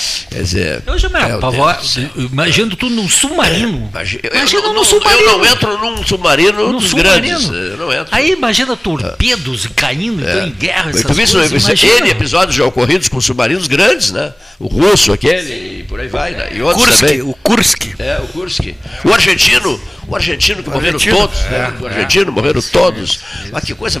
Quer dizer. Eu já me é, pavor, imagino tudo num submarino. Imagina, imagina eu, num submarino. Eu não entro num submarino num dos submarino. grandes. não entro. Aí imagina torpedos é. caindo, então, em guerra. Essas tu coisas, N episódios já ocorridos com submarinos grandes, né? O russo, aquele, e por aí vai, né? E outros Kursk, também. O Kursk. É, o Kursk. O argentino o argentino que o morreram argentino? todos, né? é, né? O argentino é, morreram todos. Mas que coisa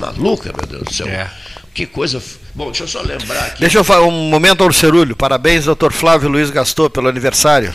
maluca, meu Deus do céu. É. Que coisa. Bom, deixa eu só lembrar aqui. Deixa eu falar um momento ao Cerulho. Parabéns, doutor Flávio Luiz Gastou, pelo aniversário.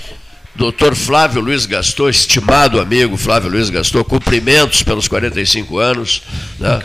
Doutor Flávio Luiz Gastou, estimado amigo Flávio Luiz Gastou, cumprimentos pelos 45 anos. Né?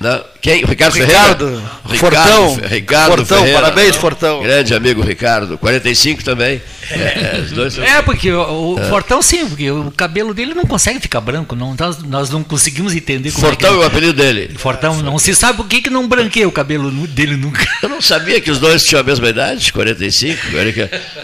Né? Quem? Ricardo, Ricardo Ferreira? Fortão. Ricardo, Ricardo Fortão, Ferreira. parabéns, Fortão. Grande amigo Ricardo. 45 também. É, dois... é porque o, o é. Fortão sim, porque o cabelo dele não consegue ficar branco. Não, nós, nós não conseguimos entender como Fortão é, é o apelido dele. Fortão, não se sabe por que, que não branqueia o cabelo dele nunca. Eu não sabia que os dois tinham a mesma idade, 45.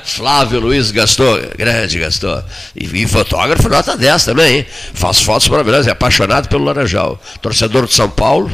Flávio Luiz Gastou, grande Gastou. E, e fotógrafo nota 10 também, hein? Faz fotos maravilhosas, é apaixonado pelo Laranjal. Torcedor de São Paulo.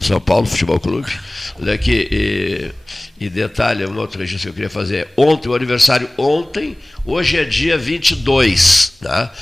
São Paulo Futebol Clube. Olha aqui, e, e detalhe, uma outra registro que eu queria fazer. Ontem, o aniversário ontem, hoje é dia 22, tá?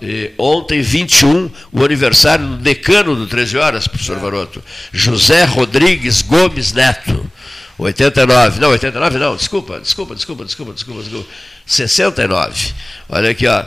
E ontem, 21, o aniversário do decano do 13 Horas, professor Varoto, José Rodrigues Gomes Neto. 89, não, 89 não, desculpa, desculpa, desculpa, desculpa, desculpa, desculpa. 69. Olha aqui, ó.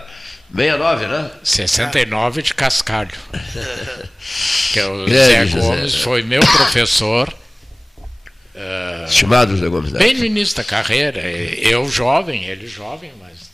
69, né? 69 de Cascalho. que é o Grande Zé Gomes José. foi meu professor. Uh, Estimado Zé Gomes. Bem no início da carreira. Eu jovem, ele jovem, mas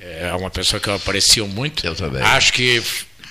é uma pessoa que eu aprecio muito. Eu também. Acho que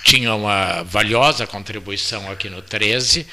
tinha uma valiosa contribuição aqui no 13,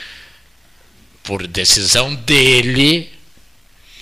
por decisão dele,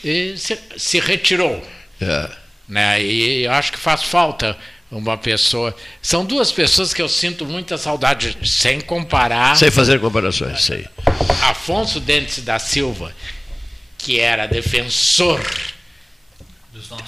e se, se retirou. É. Né? E acho que faz falta uma pessoa. São duas pessoas que eu sinto muita saudade, sem comparar. Sem fazer comparações, sei. Afonso Dentes da Silva, que era defensor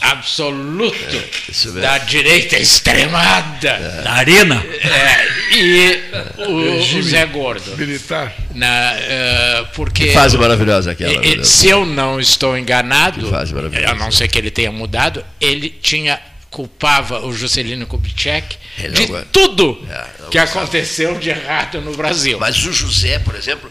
absoluto é, da direita extremada. É. Da arena. É, e o, o, Zé Gordo. Militar. Na, uh, porque, que fase maravilhosa aquela. E, se eu não estou enganado, a não ser que ele tenha mudado, ele tinha culpava o Juscelino Kubitschek de tudo é, que aconteceu de errado no Brasil. Mas o José, por exemplo,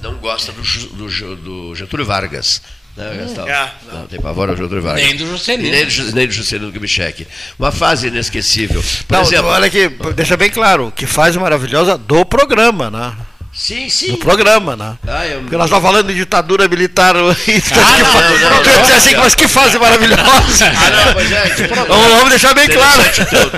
não gosta do, do, do Getúlio Vargas. Não, hum, é, não. não, tem pavor ao Getúlio Vargas. Nem do Juscelino. Nem do, nem do Juscelino Kubitschek. Uma fase inesquecível. Por não, exemplo, olha aqui, deixa bem claro, que fase maravilhosa do programa, né? Sim, sim. No programa, né? Ah, eu... Porque nós estamos falando de ditadura militar. ah, não, não, não, não, não, assim, mas que fase maravilhosa. Ah, não, pois é. Vamos, vamos deixar bem claro.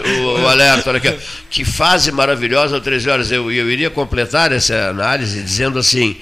O, o, alerta, olha aqui. Que fase maravilhosa, 13 horas. Eu, eu iria completar essa análise dizendo assim.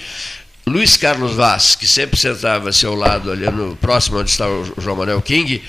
Luiz Carlos Vaz, que sempre sentava a seu lado ali no próximo onde está o João Manuel King,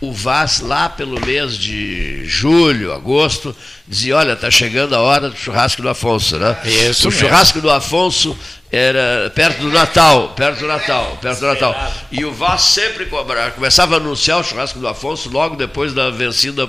o Vaz, lá pelo mês de julho, agosto, dizia: Olha, está chegando a hora do churrasco do Afonso, né? Isso o mesmo. churrasco do Afonso era perto do Natal, perto do Natal, perto do Natal. E o Vaz sempre cobrava, começava a anunciar o churrasco do Afonso logo depois da vencida,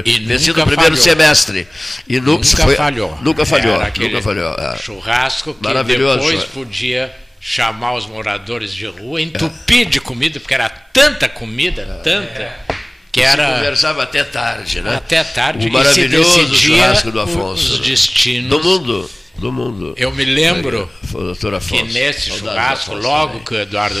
vencida primeiro falhou. semestre. E nunca, nunca foi, falhou. Nunca falhou, nunca falhou. É. Churrasco que Maravilhoso. depois podia chamar os moradores de rua, entupir de comida, porque era tanta comida, é. tanta. Que era... Conversava até tarde, né? Até tarde. O maravilhoso churrasco do Afonso. Os destinos. Do mundo. Do mundo. Eu me lembro Afonso. que nesse churrasco, logo também. que o Eduardo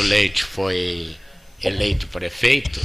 Leite foi eleito prefeito,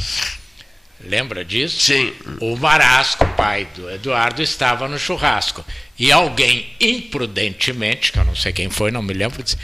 lembra disso? Sim. O Marasco, pai do Eduardo, estava no churrasco. E alguém imprudentemente, que eu não sei quem foi, não me lembro, disse,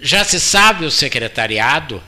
já se sabe o secretariado?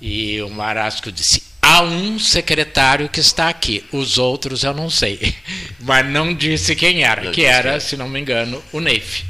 E o Marasco disse: há um secretário que está aqui, os outros eu não sei. Mas não disse quem era, não que era, se não me engano, o Neif.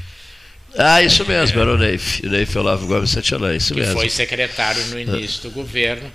Ah, isso mesmo, é. era o Neif. O Neif Olavo Gomes Santillan, isso que mesmo. foi secretário no início do governo,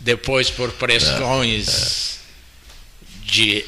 depois por pressões é, é. de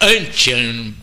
anti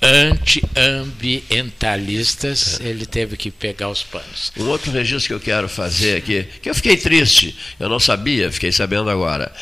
anti-ambientalistas, ele teve que pegar os panos. Um outro registro que eu quero fazer aqui, que eu fiquei triste, eu não sabia, fiquei sabendo agora.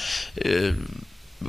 É,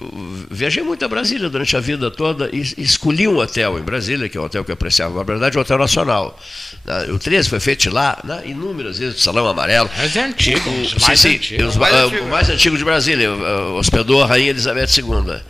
viajei muito a Brasília durante a vida toda e escolhi um hotel em Brasília, que é um hotel que eu apreciava, na verdade, é um hotel nacional. Né, o 13 foi feito lá, né, inúmeras vezes, Salão Amarelo. Mas é antigo, o, mais sim, antigo. Os, mais o, antigo. o mais antigo de Brasília, hospedou a Rainha Elizabeth II.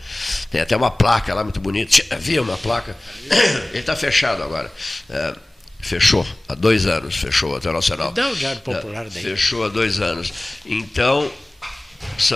Tem até uma placa lá muito bonita. Havia uma placa. Ele está fechado agora. É, fechou há dois anos, fechou o Hotel Nacional. Dá o Diário Popular daí. Fechou há dois anos. Então,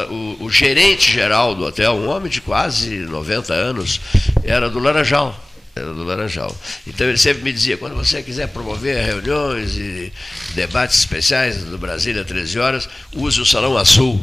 o, o, gerente geral do hotel, um homem de quase 90 anos, era do Laranjal. Era do Laranjal. Então ele sempre me dizia, quando você quiser promover reuniões e debates especiais do Brasília 13 horas, use o Salão Azul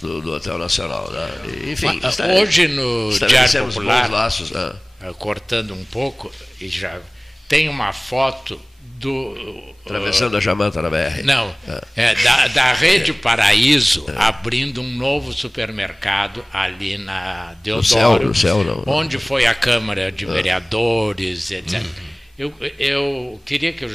do, do Hotel Nacional. Né? Enfim, Mas, hoje no Diário Popular, laços, né? cortando um pouco, e já tem uma foto do. Atravessando uh, a Jamanta na BR. Não, é. é da, da Rede Paraíso é. abrindo um novo supermercado ali na Deodoro, no céu, no céu, não, onde foi a Câmara de é. Vereadores, etc. Uhum. Eu, eu queria que o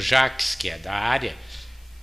Jacques, que é da área,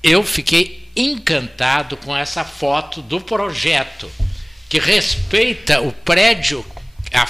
eu fiquei encantado com essa foto do projeto, que respeita o prédio a,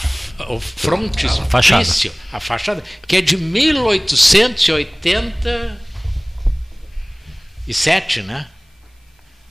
o frontispício, a fachada. a fachada, que é de 1887, né?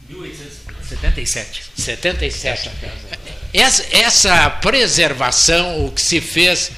1877. 77. Essa, essa preservação, o que se fez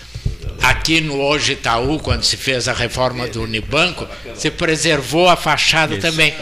aqui no Hoje Itaú, quando se fez a reforma do Unibanco, se preservou a fachada também.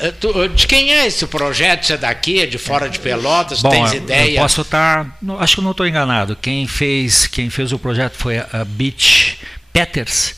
Eh, eh, de quem é esse projeto? Você é daqui, é de fora de Pelotas? Bom, tens ideia? Eu posso estar. Acho que não estou enganado. Quem fez, quem fez o projeto foi a Beach Peters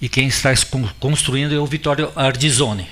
e quem está construindo é o Vitório Ardizone.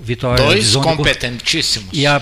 Vitório Dois Ardizone, competentíssimos. E a,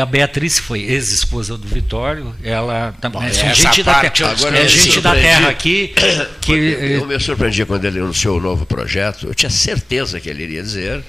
a Beatriz foi ex-esposa do Vitório. Ela também é gente, da, terra, agora é gente da terra aqui. Que, eu me surpreendi quando ele anunciou o novo projeto. Eu tinha certeza que ele iria dizer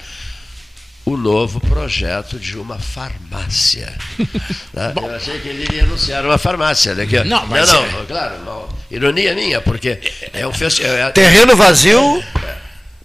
o novo projeto de uma farmácia. né? Eu achei que ele iria anunciar uma farmácia. Né? Que, não, mas não, não é... claro, não, ironia minha, porque é um festival. É, Terreno vazio,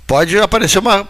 pode aparecer uma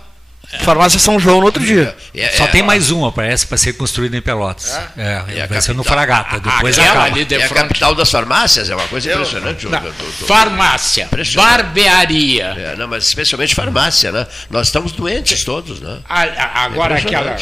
Farmácia São João no outro dia. É, Só é, tem mais uma, parece, para ser construída em Pelotas. É, é, é vai ser no Fragata. Depois acaba. Ali de é a capital das farmácias, é uma coisa impressionante. Não, farmácia, barbearia. É, não, mas especialmente farmácia, né? Nós estamos doentes todos, né? agora aquela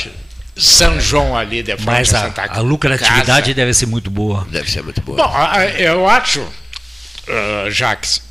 São João ali de Mas a, Santa a lucratividade Casa. deve ser muito boa. Deve ser muito boa. Bom, eu acho, uh, Jacques,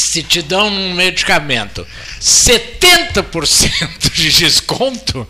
se te dão um medicamento 70% de desconto,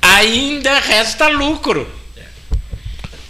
ainda resta lucro.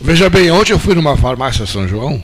Veja bem, ontem eu fui numa farmácia São João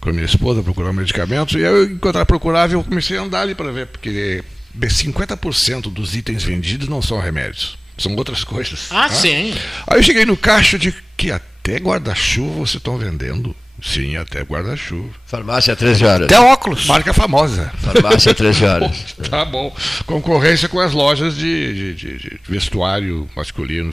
com a minha esposa procurar medicamentos e eu, enquanto ela procurava, eu comecei a andar ali para ver, porque 50% dos itens vendidos não são remédios, são outras coisas. Ah, tá? sim. Aí eu cheguei no caixa de que até guarda-chuva vocês estão vendendo. Sim, até guarda-chuva. Farmácia 13 horas. Até óculos. Marca famosa. Farmácia 13 horas. tá bom. Concorrência com as lojas de, de, de, de vestuário masculino,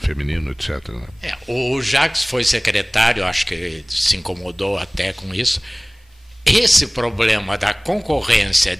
feminino, etc. Né? É, o Jacques foi secretário, acho que se incomodou até com isso. Esse problema da concorrência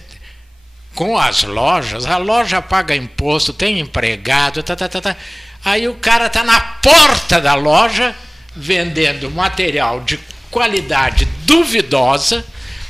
com as lojas, a loja paga imposto, tem empregado, tá, tá, tá, tá. aí o cara está na porta da loja vendendo material de qualidade duvidosa,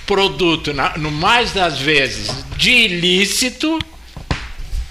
produto, na, no mais das vezes, de ilícito.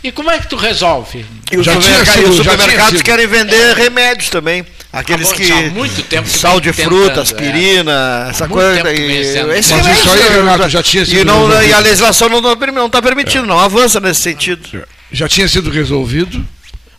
E como é que tu resolve? E os, supermercados, sido, os supermercados querem vender remédios também. Aqueles ah, que. Há muito tempo que sal de fruta, aspirina, é. essa coisa. E, esse Mas isso aí, Renato, já tinha sido. E, não, e a legislação não está permitindo, é. não avança nesse sentido. Já tinha sido resolvido.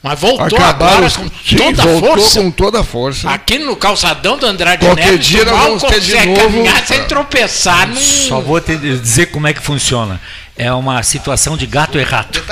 Mas voltou Acabaram, agora com sim, toda voltou força. com toda a força. Aqui no calçadão do Andrade Qualquer Neves, dia nós vamos ter de novo. Caminhar sem tropeçar. Num... Só vou te dizer como é que funciona. É uma situação de gato errado.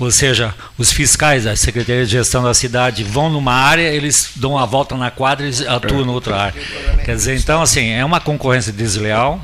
Ou seja, os fiscais da Secretaria de Gestão da cidade vão numa área, eles dão uma volta na quadra e atuam na outra área. Quer dizer, então, assim, é uma concorrência desleal,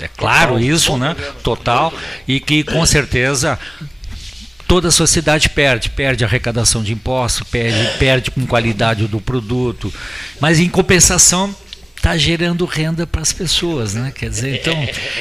é claro isso, né? Total. E que com certeza toda a sociedade perde, perde a arrecadação de impostos, perde, perde com qualidade do produto, mas em compensação está gerando renda para as pessoas, né? Quer dizer, então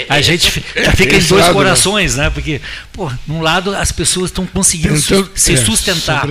a gente fica em dois né? corações, né? Porque, pô, num lado as pessoas estão conseguindo então, se é, sustentar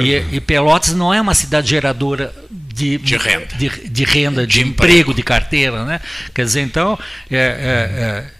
e, e, Pelotas não é uma cidade geradora de, de renda, de, de, renda, de, de emprego, emprego, de carteira, né? Quer dizer, então é, é, é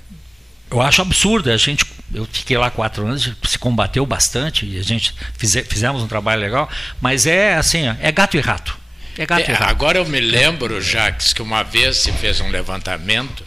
eu acho absurdo. A gente, eu fiquei lá quatro anos, se combateu bastante e a gente fize, fizemos um trabalho legal, mas é assim, é gato e rato. É gato é, e rato. Agora eu me lembro, Jacques, que uma vez se fez um levantamento,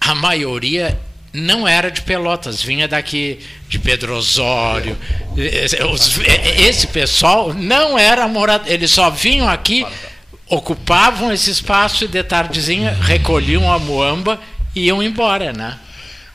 a maioria não era de Pelotas, vinha daqui de Pedro Osório. Esse pessoal não era morado, eles só vinham aqui, ocupavam esse espaço e de tardezinha recolhiam a muamba e iam embora, né?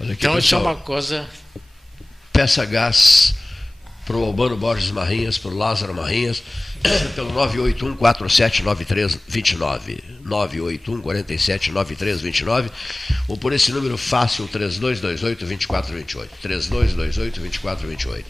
Aqui, então, isso é uma coisa. Peça gás para o Albano Borges Marrinhas, para o Lázaro Marrinhas, pelo 981 479329 981 479329 ou por esse número fácil 3228 2428 3228 2428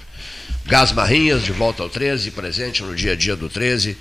Gás Marrinhas, de volta ao 13, presente no dia a dia do 13,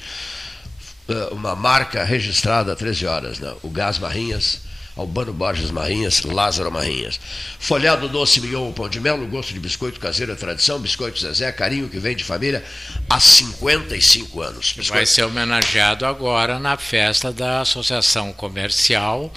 eh, uma marca registrada a 13 horas, né? o Gás Marrinhas Albano Borges Marrinhas, Lázaro Marrinhas. Folhado doce mignon pão de mel, gosto de biscoito caseiro, tradição, biscoito Zezé, carinho que vem de família há 55 anos. Biscoito... Vai ser homenageado agora na festa da Associação Comercial.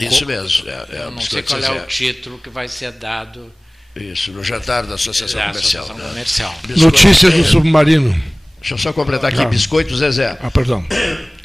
Isso mesmo. É, é, Eu não sei qual Zezé. é o título que vai ser dado. Isso, no jantar da Associação da Comercial. Associação Comercial. Notícias do submarino. Deixa eu só completar aqui, ah. Biscoito Zezé. Ah, perdão.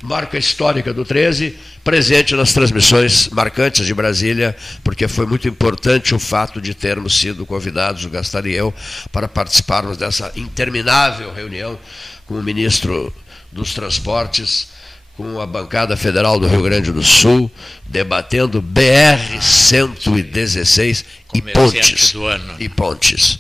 Marca histórica do 13, presente nas transmissões marcantes de Brasília, porque foi muito importante o fato de termos sido convidados, o Gastar e eu, para participarmos dessa interminável reunião com o ministro dos Transportes, com a bancada federal do Rio Grande do Sul, debatendo BR-116 e pontes. E pontes.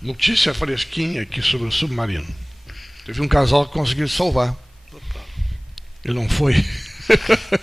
Notícia fresquinha aqui sobre o submarino. Teve um casal que conseguiu salvar. Ele não foi.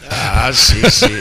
Ah, sim, sim.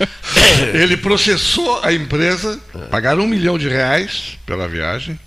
Ele processou a empresa, pagaram um milhão de reais pela viagem,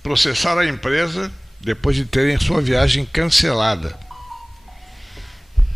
processaram a empresa depois de terem sua viagem cancelada.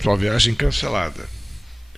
Sua viagem cancelada.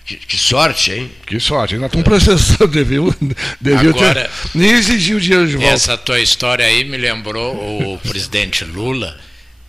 Que, que, sorte, hein? Que sorte. Ainda estão processando, deviam, deviam Agora, ter, nem exigir o dinheiro de volta. Essa tua história aí me lembrou o presidente Lula.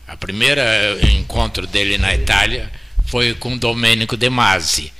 A primeira encontro dele na Itália foi com Domênico De Masi,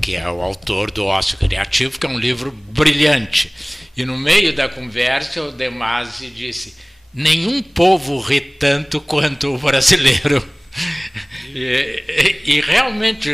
que é o autor do Ócio Criativo, que é um livro brilhante. E no meio da conversa, o De Masi disse: Nenhum povo ri tanto quanto o brasileiro. E, e, e, realmente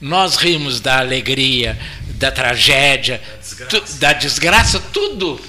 nós rimos da alegria, da tragédia, da desgraça, tu, da desgraça tudo.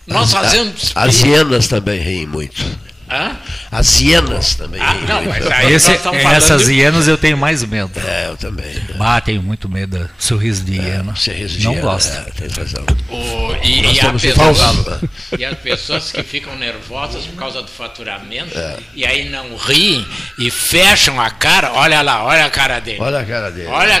Nós as, fazemos. As hienas também riem muito. Hã? As hienas também. Ah, não, mas aí Esse, essas de... hienas eu tenho mais medo. É, eu também. Né? Ah, tenho muito medo do sorriso de hiena. É, sorriso de não hiena, gosto. É, tem razão. O, e, e, a pessoa, e, as pessoas que ficam nervosas por causa do faturamento é. e aí não riem e fecham a cara, olha lá, olha a cara dele. Olha a cara dele. Olha a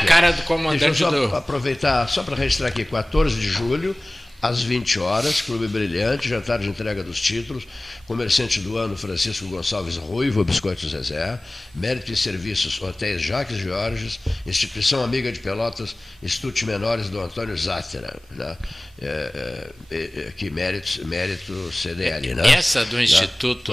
cara do comandante Deixa eu só do... aproveitar só para registrar aqui, 14 de julho, às 20 horas, Clube Brilhante, jantar de entrega dos títulos, comerciante do ano Francisco Gonçalves Ruivo, Biscoitos Zezé, Mérito e Serviços, Hotéis Jaques Jorges, Instituição Amiga de Pelotas, Estute Menores do Antônio Zátera, né? é, é, é, aqui mérito, mérito CDL. Né? Essa do Instituto...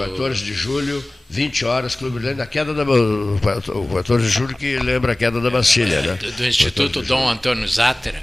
14 de julho, 20 horas, Clube Brilhante, a queda da... O 14 de julho que lembra a queda da Bastilha, né? Do Instituto Dom Antônio Zátera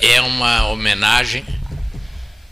é uma homenagem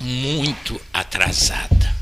muito atrasada.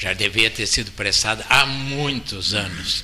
Já devia ter sido prestada há muitos anos.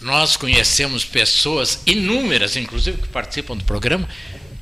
Nós conhecemos pessoas inúmeras, inclusive que participam do programa,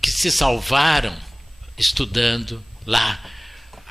que se salvaram estudando lá.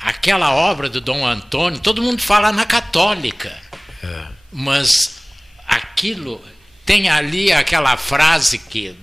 Aquela obra do Dom Antônio, todo mundo fala na católica, é. mas aquilo tem ali aquela frase que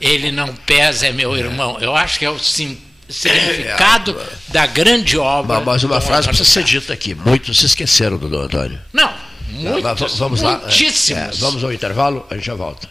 ele não pesa, é meu irmão. Eu acho que é o sim, significado é, da grande obra. Mas uma frase precisa ser dita aqui. Muitos se esqueceram do Dom Antônio. Não, muitos. vamos lá. Muitíssimos. É, vamos ao intervalo, a gente já volta.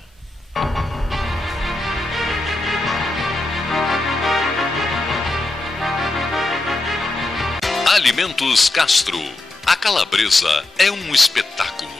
Alimentos Castro. A calabresa é um espetáculo.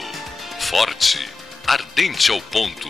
Forte, ardente ao ponto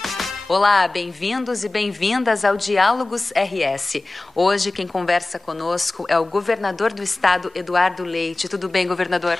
Olá, bem-vindos e bem-vindas ao Diálogos RS. Hoje quem conversa conosco é o governador do estado, Eduardo Leite. Tudo bem, governador?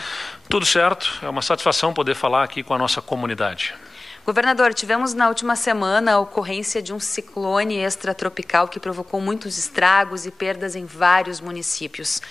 Tudo certo. É uma satisfação poder falar aqui com a nossa comunidade. Governador, tivemos na última semana a ocorrência de um ciclone extratropical que provocou muitos estragos e perdas em vários municípios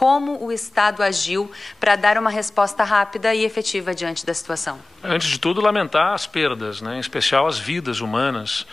como o Estado agiu para dar uma resposta rápida e efetiva diante da situação? Antes de tudo, lamentar as perdas, né? em especial as vidas humanas,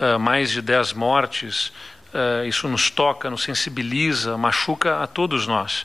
uh, mais de 10 mortes. Uh, isso nos toca, nos sensibiliza, machuca a todos nós.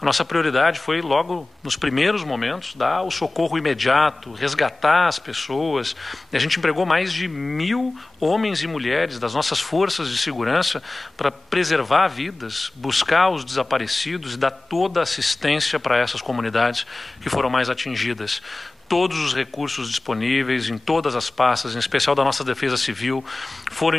A nossa prioridade foi, logo nos primeiros momentos, dar o socorro imediato, resgatar as pessoas. A gente empregou mais de mil homens e mulheres das nossas forças de segurança para preservar vidas, buscar os desaparecidos e dar toda a assistência para essas comunidades que foram mais atingidas todos os recursos disponíveis em todas as pastas, em especial da nossa Defesa Civil, foram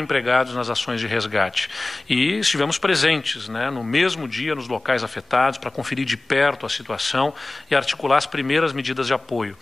empregados nas ações de resgate. E estivemos presentes né, no mesmo dia nos locais afetados para conferir de perto a situação e articular as primeiras medidas de apoio.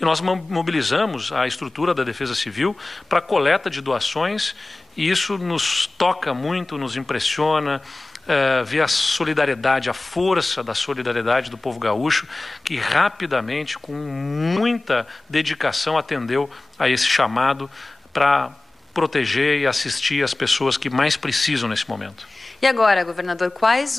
E nós mobilizamos a estrutura da Defesa Civil para coleta de doações e isso nos toca muito, nos impressiona, uh, ver a solidariedade, a força da solidariedade do povo gaúcho, que rapidamente, com muita dedicação, atendeu a esse chamado para proteger e assistir as pessoas que mais precisam nesse momento. E E agora, governador, quais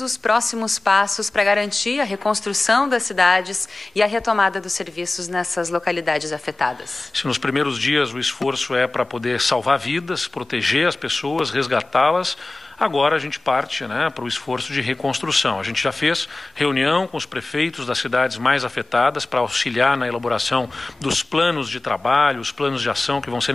os próximos passos para garantir a reconstrução das cidades e a retomada dos serviços nessas localidades afetadas? Se nos primeiros dias o esforço é para poder salvar vidas, proteger as pessoas, resgatá-las, Agora a gente parte né, para o esforço de reconstrução. A gente já fez reunião com os prefeitos das cidades mais afetadas para auxiliar na elaboração dos planos de trabalho, os planos de ação que vão ser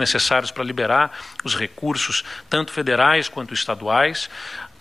necessários para liberar os recursos, tanto federais quanto estaduais.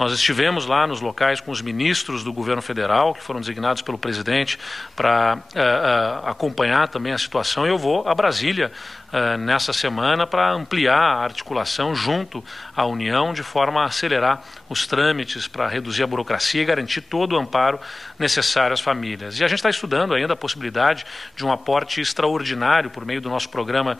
Nós estivemos lá nos locais com os ministros do governo federal, que foram designados pelo presidente para uh, uh, acompanhar também a situação. Eu vou a Brasília uh, nessa semana para ampliar a articulação junto à União, de forma a acelerar os trâmites para reduzir a burocracia e garantir todo o amparo necessário às famílias. E a gente está estudando ainda a possibilidade de um aporte extraordinário por meio do nosso programa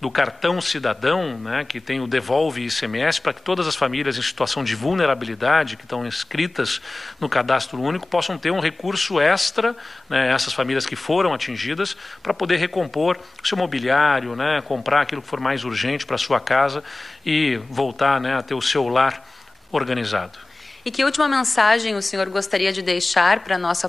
do Cartão Cidadão, né, que tem o Devolve ICMS, para que todas as famílias em situação de vulnerabilidade que estão inscritas no cadastro único possam ter um recurso extra, né, essas famílias que foram atingidas, para poder recompor seu mobiliário, né, comprar aquilo que for mais urgente para sua casa e voltar né, a ter o seu lar organizado. E que última mensagem o senhor gostaria de deixar para a nossa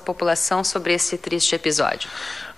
população sobre esse triste episódio?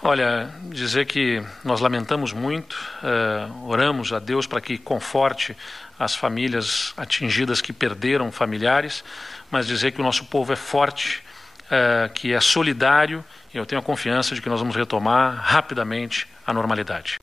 Olha, dizer que nós lamentamos muito, uh, oramos a Deus para que conforte as famílias atingidas que perderam familiares, mas dizer que o nosso povo é forte, uh, que é solidário e eu tenho a confiança de que nós vamos retomar rapidamente a normalidade.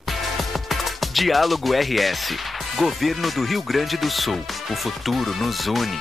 Diálogo RS. Governo do Rio Grande do Sul. O futuro nos une.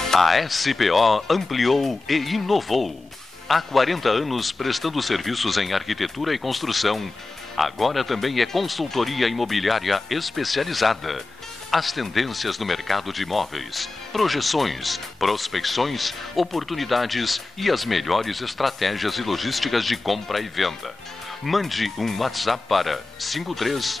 A SPO ampliou e inovou. Há 40 anos prestando serviços em arquitetura e construção. Agora também é consultoria imobiliária especializada. As tendências no mercado de imóveis, projeções, prospecções, oportunidades e as melhores estratégias e logísticas de compra e venda. Mande um WhatsApp para 53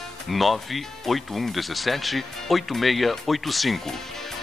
98117 8685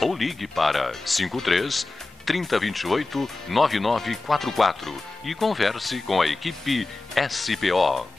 ou ligue para 53 3028 9944 e converse com a equipe SPO.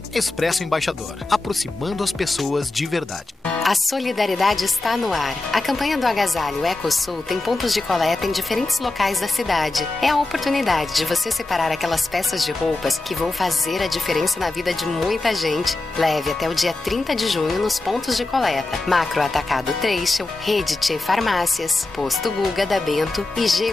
Expresso Embaixador, aproximando as pessoas de verdade. A solidariedade está no ar. A campanha do Agasalho EcoSul tem pontos de coleta em diferentes locais da cidade. É a oportunidade de você separar aquelas peças de roupas que vão fazer a diferença na vida de muita gente. Leve até o dia 30 de junho nos pontos de coleta. Macro Atacado Trecho, Rede Tchê Farmácias, Posto Guga da Bento e G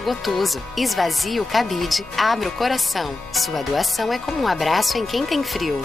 Gotuso. Esvazie o cabide, abra o coração. Sua doação é como um abraço em quem tem frio.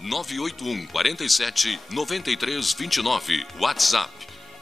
981 47 93 29 WhatsApp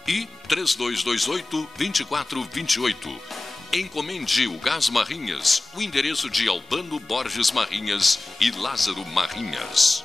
e 3228 2428 Encomende o Gás Marrinhas, o endereço de Albano Borges Marrinhas e Lázaro Marrinhas.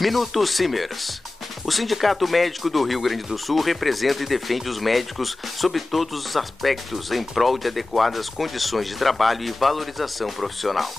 Minuto Simers. O Sindicato Médico do Rio Grande do Sul representa e defende os médicos sob todos os aspectos em prol de adequadas condições de trabalho e valorização profissional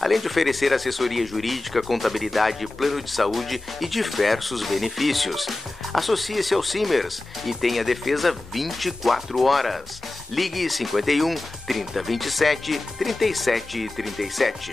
além de oferecer assessoria jurídica, contabilidade, plano de saúde e diversos benefícios. Associe-se ao Simers e tenha defesa 24 horas. Ligue 51 3027 3737.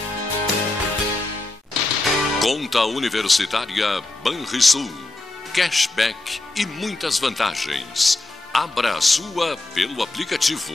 Conta Universitária Banrisul. Cashback e muitas vantagens. Abra a sua pelo aplicativo.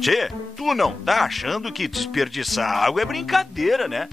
Tchê, tu não tá achando que desperdiçar água é brincadeira, né?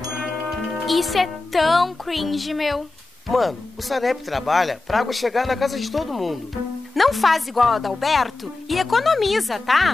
Isso é tão cringe, meu. Mano, o Sanep trabalha pra água chegar na casa de todo mundo. Não faz igual a Adalberto e economiza, tá?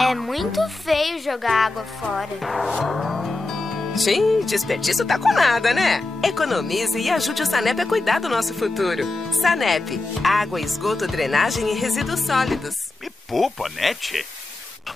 É muito feio jogar água fora. Sim, desperdício tá com nada, né? Economize e ajude o Sanep a cuidar do nosso futuro. Sanep, água, esgoto, drenagem e resíduos sólidos. Me poupa, tchê?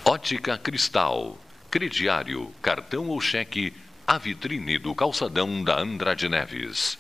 Ótica Cristal, crediário, cartão ou cheque, a vitrine do calçadão da Andrade Neves.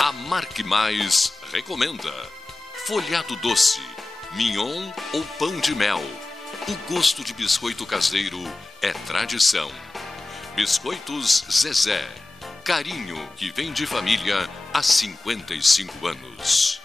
A Marque Mais recomenda folhado doce, mignon ou pão de mel. O gosto de biscoito caseiro é tradição. Biscoitos Zezé. Carinho que vem de família há 55 anos.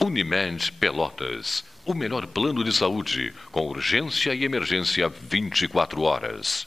Unimed Pelotas. O melhor plano de saúde, com urgência e emergência 24 horas.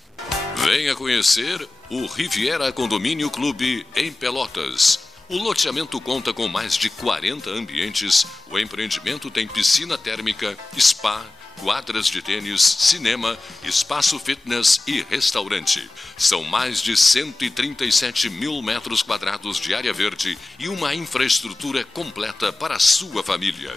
Venha conhecer o Riviera Condomínio Clube em Pelotas. O loteamento conta com mais de 40 ambientes. O empreendimento tem piscina térmica, spa, quadras de tênis, cinema, espaço fitness e restaurante. São mais de 137 mil metros quadrados de área verde e uma infraestrutura completa para a sua família.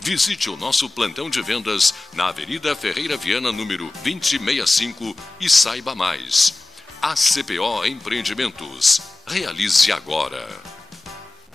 Visite o nosso plantão de vendas na Avenida Ferreira Viana, número 2065 e saiba mais. ACPO Empreendimentos. Realize agora.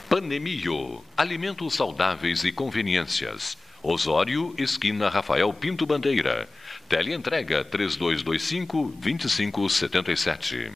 Panemio. Alimentos saudáveis e conveniências. Osório, esquina Rafael Pinto Bandeira. Teleentrega 3225-2577.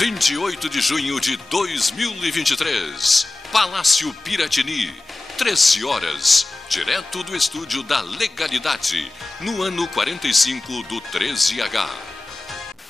28 de junho de 2023. Palácio Piratini. 13 horas. Direto do estúdio da Legalidade. No ano 45 do 13H.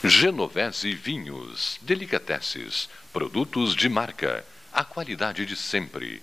Genovese Vinhos. Delicateces. Produtos de marca. A qualidade de sempre.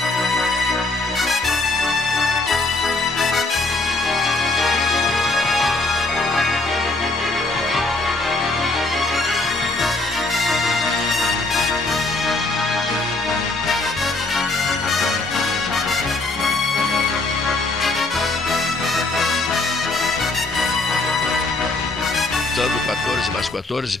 14 mais 14,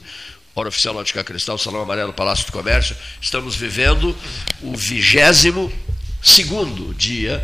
Hora Oficial Ótica Cristal, Salão Amarelo, Palácio do Comércio. Estamos vivendo o vigésimo segundo dia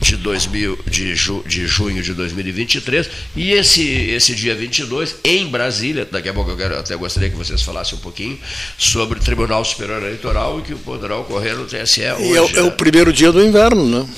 de, 2000, de, ju, de junho de 2023 e esse, esse dia 22 em Brasília, daqui a pouco eu quero, até gostaria que vocês falassem um pouquinho sobre o Tribunal Superior Eleitoral e que poderá ocorrer no TSE hoje. E é, é o primeiro dia do inverno, né?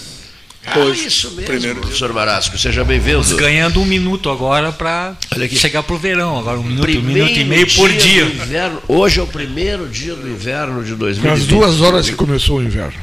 Ah, isso mesmo, primeiro professor Marasco, seja bem-vindo. Estamos ganhando um minuto agora para chegar pro verão. Agora um minuto, um Primeiro minuto e meio por dia. inverno. Hoje é o primeiro dia do inverno de Foi 2020. às duas horas que começou o inverno.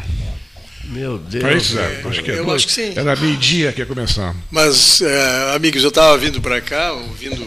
Meu Deus. Foi isso, é, acho que é Eu acho que sim. Era meio-dia que ia começar. Mas, é, amigos, eu estava vindo para cá, ouvindo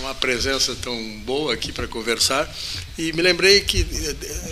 uma presença tão boa aqui para conversar, e me lembrei que eh, eh,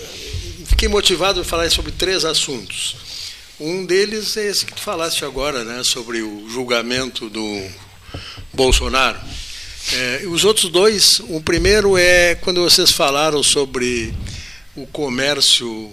fiquei motivado a falar sobre três assuntos. Um deles é esse que tu falaste agora, né, sobre o julgamento do Bolsonaro. É, os outros dois, o primeiro é quando vocês falaram sobre o comércio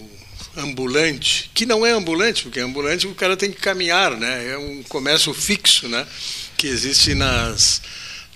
ambulante, que não é ambulante, porque ambulante o cara tem que caminhar, né? É um comércio fixo, né? Que existe nas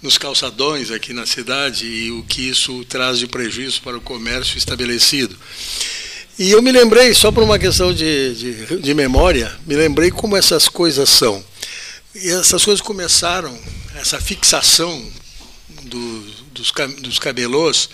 nos calçadões aqui na cidade e o que isso traz de prejuízo para o comércio estabelecido. E eu me lembrei, só por uma questão de, de, de memória, me lembrei como essas coisas são. E essas coisas começaram, essa fixação do, dos, dos cabelôs,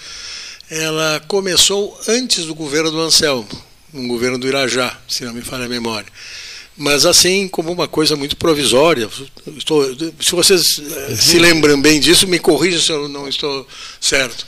ela começou antes do governo do Anselmo, no governo do Irajá, se não me falha a memória. Mas assim, como uma coisa muito provisória. Estou- se vocês eh, se lembram bem disso, me corrijam se eu não estou certo.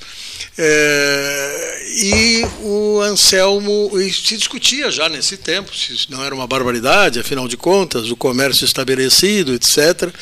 É, e o Anselmo, se discutia já nesse tempo, se isso não era uma barbaridade, afinal de contas, o comércio estabelecido, etc.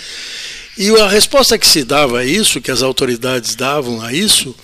E a resposta que se dava a isso, que as autoridades davam a isso,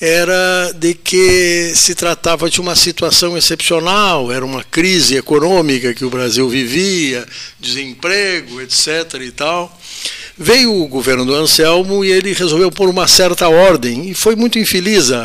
era de que se tratava de uma situação excepcional, era uma crise econômica que o Brasil vivia, desemprego, etc. e tal. Veio o governo do Anselmo e ele resolveu pôr uma certa ordem, e foi muito infeliz a,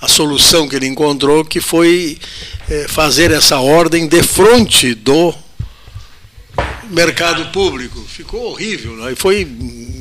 a, a solução que ele encontrou, que foi eh, fazer essa ordem de frente do mercado público. Ficou horrível, né? e foi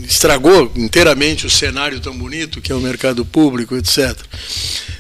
estragou inteiramente o cenário tão bonito que é o mercado público, etc.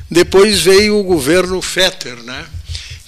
Depois veio o governo Fetter, né?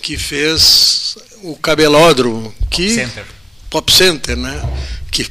que fez o cabelódromo, que Center. Pop Center, né? que,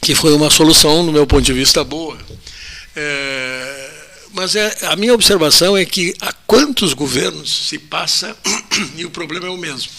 que foi uma solução, no meu ponto de vista, boa. É, mas é, a minha observação é que há quantos governos se passa e o problema é o mesmo.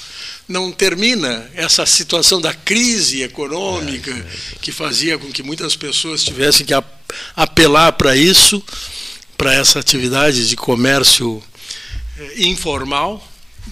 Não termina essa situação da crise econômica que fazia com que muitas pessoas tivessem que ap- apelar para isso, para essa atividade de comércio eh, informal.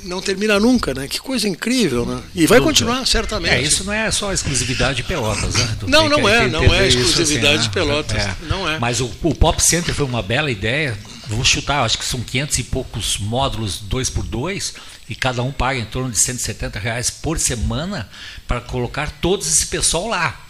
Não termina nunca, né? Que coisa incrível, né? E vai continuar, certamente. É, isso não é só exclusividade de Pelotas, né? Tu Não, não é, não é isso exclusividade assim, de Pelotas, não é. Mas o, o Pop Center foi uma bela ideia. Vou chutar, acho que são 500 e poucos módulos, dois por dois, e cada um paga em torno de 170 reais por semana para colocar todo esse pessoal lá.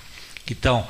Então,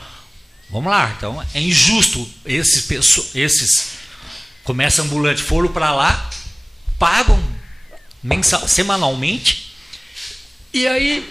vamos lá. Então, é injusto esses, esses comércio ambulante foram para lá, pagam mensal, semanalmente, e aí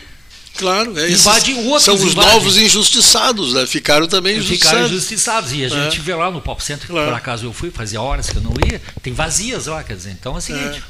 Claro, é invadem outros. São os invadem. novos injustiçados, né? Ficaram também Ficaram injustiçados. injustiçados. E a gente É. vê lá no Pop Center, que Claro. por acaso eu fui, fazia horas que eu não ia, tem vazias lá, quer dizer, então é o seguinte.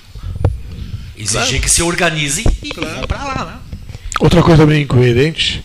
Exigir Claro. que se organizem e vão para lá, né? Outra coisa meio incoerente,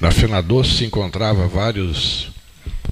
na Fenadoce se encontrava vários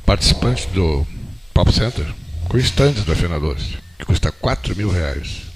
participantes do Pop Center com estandes da Fenadoce, que custa 4 mil reais.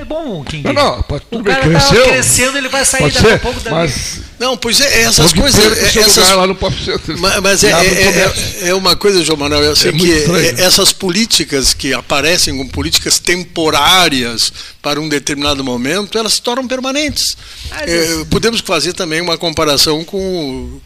É bom, King. Não, não, pode, tudo o bem, cara cresceu. tá crescendo, ele vai sair Pode daqui a pouco dali. mas Não, pois é, essas coisas. seu essas, lugar lá no Pop Center. Ma- mas é, é- é- é uma coisa, João Manuel, eu sei É que estranho, é- né? essas políticas que aparecem como políticas temporárias para um determinado momento, elas se tornam permanentes. É, podemos fazer também uma comparação com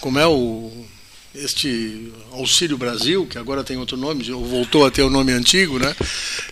como é o este Auxílio Brasil, que agora tem outro nome, ou voltou a ter o nome antigo, né?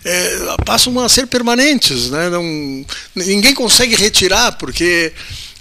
É, passam a ser permanentes, né? Não, ninguém consegue retirar, porque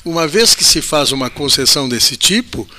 uma vez que se faz uma concessão desse tipo,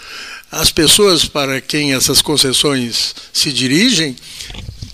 as pessoas para quem essas concessões se dirigem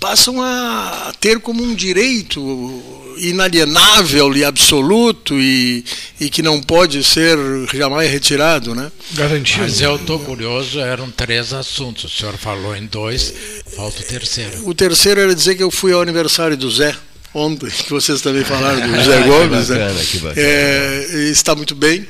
passam a ter como um direito inalienável e absoluto e, e que não pode ser jamais retirado, né? Garantido. Mas eu estou curioso, eram três assuntos. O senhor falou em dois, falta o terceiro. O terceiro era dizer que eu fui ao aniversário do Zé ontem, que vocês também falaram do Zé Gomes. que bacana, né? que bacana. É, está muito bem.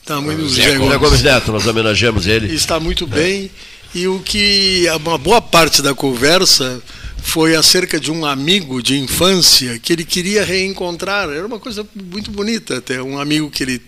Está muito Zé Gomes. Zé Gomes Neto, nós homenageamos ele. Está muito bem. E o que uma boa parte da conversa foi acerca de um amigo de infância que ele queria reencontrar. Era uma coisa muito bonita até. Um amigo que ele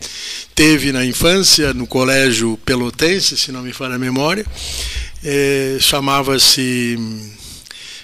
teve na infância, no colégio pelotense, se não me falha a memória. É, Chamava-se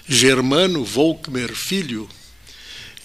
Germano Volkmer Filho.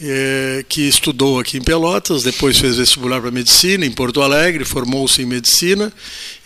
É, que estudou aqui em Pelotas, depois fez vestibular para medicina em Porto Alegre, formou-se em medicina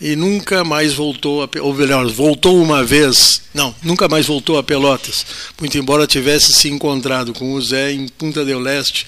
e nunca mais voltou, a, ou melhor, voltou uma vez, não, nunca mais voltou a Pelotas, muito embora tivesse se encontrado com o Zé em Punta del Leste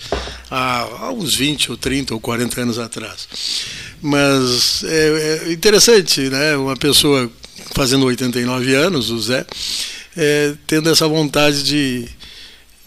há, há uns 20 ou 30 ou 40 anos atrás. Mas é, é interessante, né? Uma pessoa fazendo 89 anos, o Zé, é, tendo essa vontade de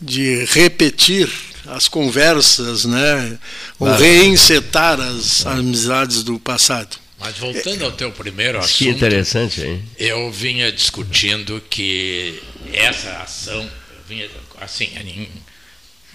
de repetir as conversas, né? Ou Claro. reencetar as amizades do passado. Mas voltando ao teu primeiro assunto. Que interessante, hein? Eu vinha discutindo que essa ação, eu vinha assim, em,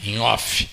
em off,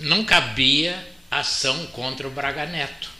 não cabia ação contra o Braga Neto.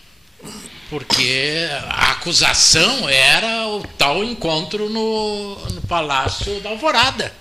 Porque a acusação era o tal encontro no, no Palácio da Alvorada.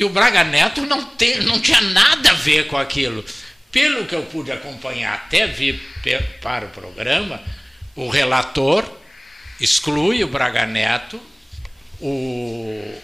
E o Braga Neto não, tem, não tinha nada a ver com aquilo. Pelo que eu pude acompanhar até vir para o programa, o relator exclui o Braga Neto, o,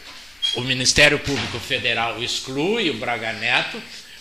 o Ministério Público Federal exclui o Braga Neto,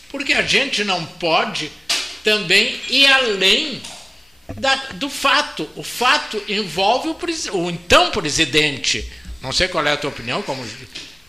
porque a gente não pode também ir além da- do fato. O fato envolve o, o então presidente. Não sei qual é a tua opinião, como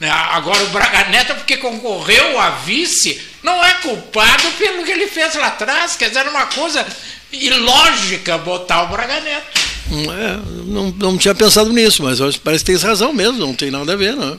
agora o Braga Neto, porque concorreu a vice, não é culpado pelo que ele fez lá atrás. Quer dizer, era uma coisa ilógica botar o Braga Neto. Não, é, não, não tinha pensado nisso, mas parece que tem razão mesmo, não tem nada a ver, não.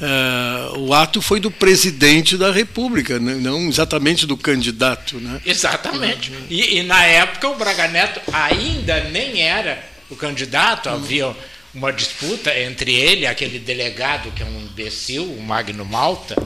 É, o ato foi do presidente da República, né, não exatamente do candidato. Né? Exatamente. E, e na época o Braga Neto ainda nem era o candidato, havia uma disputa entre ele aquele delegado que é um imbecil, o Magno Malta,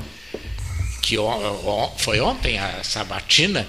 que foi ontem a sabatina,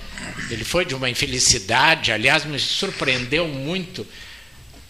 ele foi de uma infelicidade, aliás, me surpreendeu muito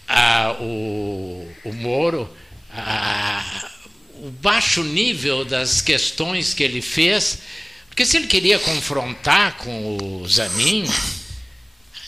ah, o, o Moro, ah, o baixo nível das questões que ele fez, porque se ele queria confrontar com o Zanin,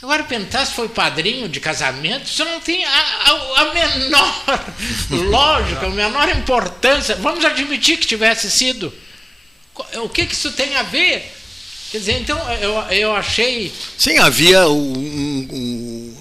agora perguntar se foi padrinho de casamento, isso não tem a, a- a menor lógica, a menor importância. Vamos admitir que tivesse sido. O que, que isso tem a ver? Quer dizer, então eu, eu achei. Sim, havia um, um-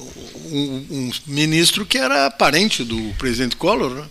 um- um ministro que era parente do presidente Collor, né?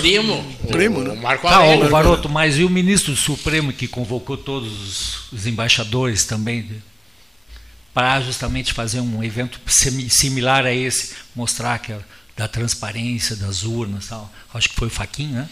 Primo, Primo, o, né? o Marco Tá, Aurélio. ô, Varoto, mas e o ministro do Supremo que convocou todos os- os embaixadores também para justamente fazer um evento similar a esse, mostrar que é da transparência das urnas, tal. Acho que foi o Faquin, né?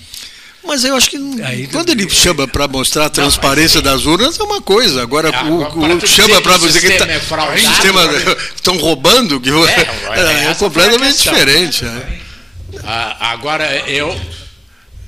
Mas eu acho que Aí- quando ele chama para mostrar a transparência das urnas é uma coisa. Agora, Agora, o, pra o chama dizer para você que sistema tá- é fraudado, o sistema né? estão roubando, que É, é, foi a completamente questão. diferente. né? Ah, agora, eu,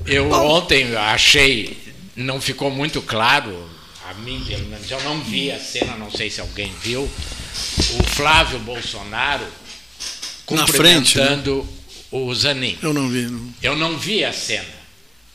eu ontem achei, não ficou muito claro, a mim pelo menos, eu não vi a cena, não sei se alguém viu, o Flávio Bolsonaro Na frente, né? cumprimentando o Zanin. Eu não vi. Não. Eu não vi a cena.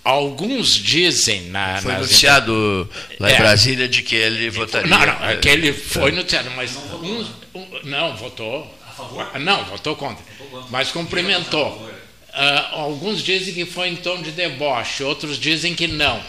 Alguns dizem na. Foi nas anunciado lá em É. Brasília de que ele votaria. Não, não, é que ele foi no teatro, mas uns, um- não, votou. A favor? Não, votou contra. Mas cumprimentou. Ah, alguns dizem que foi em tom de deboche, outros dizem que não.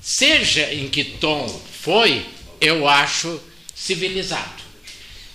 Seja em que tom foi, eu acho civilizado.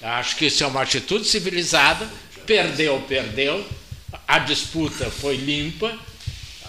Eu acho que isso é uma atitude civilizada. Perdeu, perdeu. A disputa foi limpa.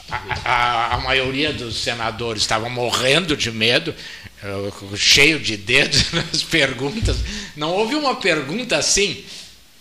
A, a- a maioria dos senadores estavam morrendo de medo, eh, cheio de dedos nas perguntas. Não houve uma pergunta assim,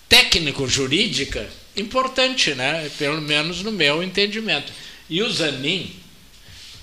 técnico-jurídica, importante, né? pelo menos no meu entendimento. E o Zanin,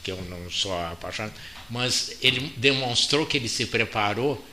que eu não sou apaixonado, mas ele demonstrou que ele se preparou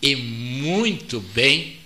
e muito bem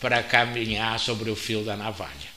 para caminhar sobre o fio da navalha.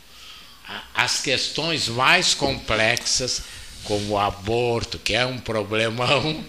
As questões mais complexas, como o aborto, que é um problemão,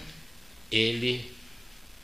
ele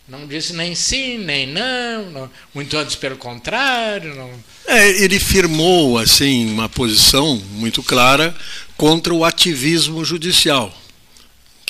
não disse nem sim, nem não, não muito antes pelo contrário. Não. É, ele firmou assim uma posição muito clara contra o ativismo judicial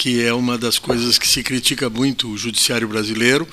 que é uma das coisas que se critica muito o judiciário brasileiro,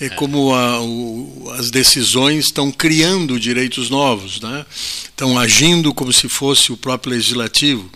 é, como a, o, as decisões estão criando direitos novos, né? estão agindo como se fosse o próprio legislativo.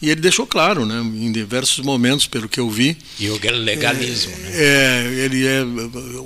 E ele deixou claro, né, em diversos momentos, pelo que eu vi. E o legalismo. É, né? é, ele é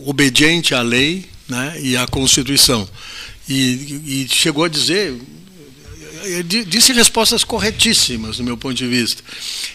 obediente à lei né, e à Constituição. E, e chegou a dizer, disse respostas corretíssimas, do meu ponto de vista.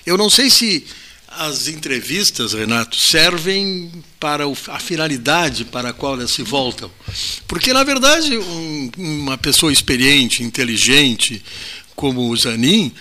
Eu não sei se as entrevistas, Renato, servem para a finalidade para a qual elas se voltam. Porque, na verdade, um, uma pessoa experiente, inteligente, como o Zanin,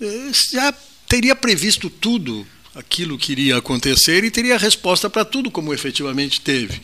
eh, já teria previsto tudo aquilo que iria acontecer e teria resposta para tudo, como efetivamente teve.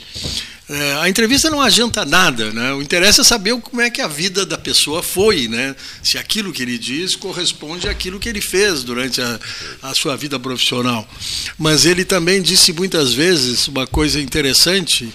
É, a entrevista não adianta nada, né? o interesse é saber como é que a vida da pessoa foi, né? se aquilo que ele diz corresponde àquilo que ele fez durante a, a sua vida profissional. Mas ele também disse muitas vezes uma coisa interessante,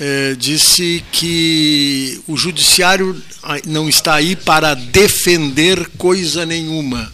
é, disse que o judiciário não está aí para defender coisa nenhuma,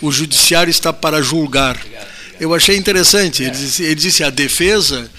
o judiciário está para julgar. Eu achei interessante, ele disse, ele disse a defesa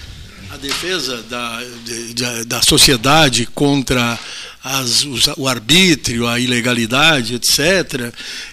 defesa da, de, da sociedade contra as, os, o arbítrio, a ilegalidade, etc.,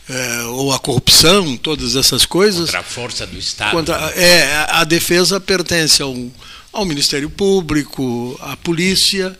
é, ou a corrupção, todas essas coisas. Contra a força do Estado. Contra, é, a defesa pertence ao, ao Ministério Público, à polícia.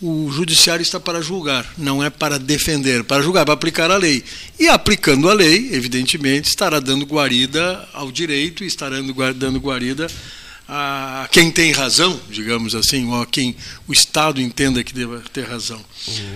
O judiciário está para julgar, não é para defender, para julgar, para aplicar a lei. E aplicando a lei, evidentemente, estará dando guarida ao direito e estará dando guarida a quem tem razão, digamos assim, ou a quem o Estado entenda que deva ter razão.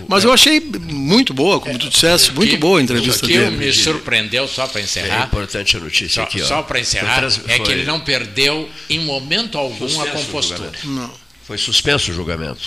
Mas eu achei muito boa, como tu disseste, muito que, boa a entrevista o que dele. me surpreendeu, só para encerrar. É importante a notícia só, aqui. Ó. Só para encerrar, trans, é que ele não perdeu em momento algum a compostura. Não. Foi suspenso o julgamento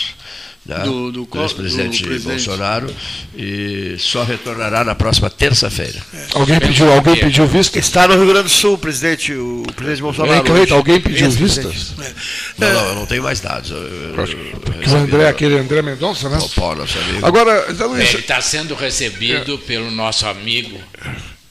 né, do, do, do ex-presidente Bolsonaro e só retornará na próxima terça-feira. É. Alguém pediu, alguém pediu vista? Está no Rio Grande do Sul, presidente, o presidente Bolsonaro. É, alguém pediu vistas? É. Não, não, eu não tenho mais dados. Eu, eu, o André, aquele André Mendonça, né? O Paulo, nosso amigo. Agora, então, Ele está sendo recebido é. pelo nosso amigo.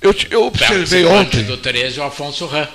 Eu, eu observei ontem. do 13, o Afonso Ram.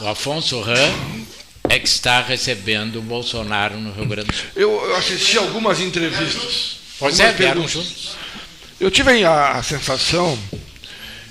O Afonso Ram é que está recebendo o Bolsonaro no Rio Grande do Sul. Eu assisti algumas entrevistas. Pois é, vieram juntos. Eu tive a, a, sensação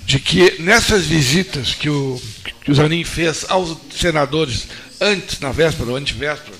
de que nessas visitas que o, que o Zanin fez aos senadores antes, na véspera ou antevéspera,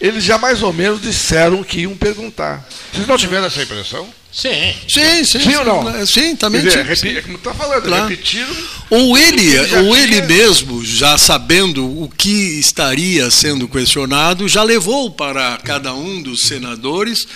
eles já mais ou menos disseram que iam perguntar. Vocês não tiveram essa impressão? Sim. Sim, sim. Sim ou não? Sim, também dizer, sim. Como está falando, claro. repetiram. Ou ele, ou ele tinha... mesmo, já sabendo o que estaria sendo questionado, já levou para cada um dos senadores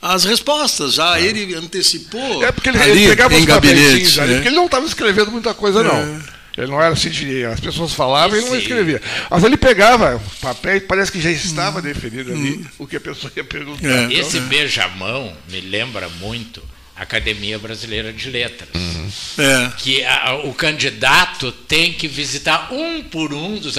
as respostas. Já é. ele antecipou. É porque ele, ali, ele pegava em os gabinete, ali, porque ele não estava escrevendo muita coisa, não. Ele não era assim de. As pessoas falavam e ele não escrevia. Mas ele pegava o papel e parece que já estava hum. definido ali hum. o que a pessoa ia perguntar. É. Então, Esse beijamão me lembra muito a Academia Brasileira de Letras. Uhum. É. Que a, o candidato tem que visitar um por um dos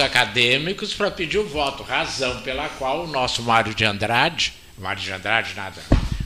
acadêmicos para pedir o voto. Razão pela qual o nosso Mário de Andrade, Mário de Andrade, nada,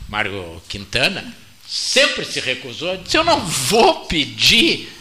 Mário Quintana, sempre se recusou. Disse: Eu não vou pedir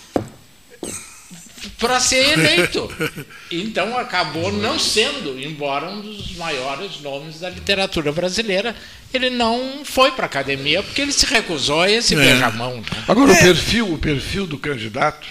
para ser eleito. Então acabou não sendo, embora um dos maiores nomes da literatura brasileira, ele não foi para a academia porque ele se recusou a esse é. beijamão. Né? Agora é. o perfil, o perfil do candidato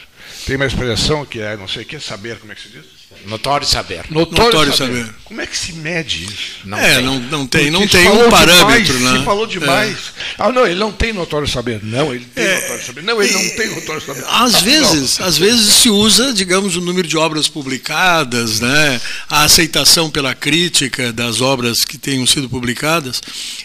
tem uma expressão que é não sei o que saber, como é que se diz? Notório saber. Notório, Notório saber. saber. Como é que se mede isso? Não é, tem. não, não tem, não tem um parâmetro, demais, né? Se falou demais. É. Ah, não, ele não tem notório saber. Não, ele tem é, notório saber. Não, ele não tem notório saber. Às ah, vezes, não. às vezes se usa, digamos, o número de obras publicadas, né? A aceitação pela crítica das obras que tenham sido publicadas,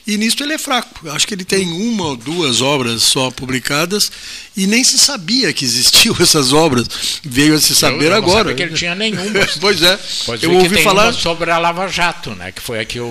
e nisso ele é fraco. Acho que ele tem uma ou duas obras só publicadas e nem se sabia que existiam essas obras. Veio a se saber eu, eu agora. Não que ele tinha nenhuma. Pois é. Pois eu ouvi falar. sobre a Lava Jato, né? Que foi a que o,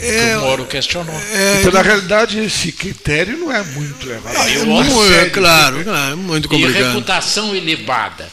que o Moro questionou. Então, na realidade, esse critério não é muito levado. É, a mu- é, claro, é muito E complicado. reputação ilibada.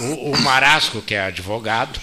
O, o Marasco, que é advogado,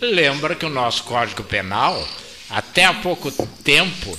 lembra que o nosso Código Penal, até há pouco tempo,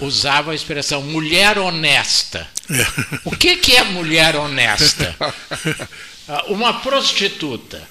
usava a expressão mulher honesta. O que, que é mulher honesta? Ah, Uma prostituta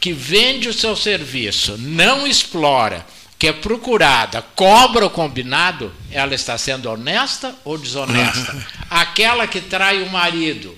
que vende o seu serviço, não explora, que é procurada, cobra o combinado, ela está sendo honesta ou desonesta? Aquela que trai o marido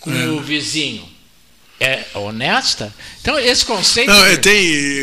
com É. o vizinho é honesta? Então, esse conceito. Não, é, tem,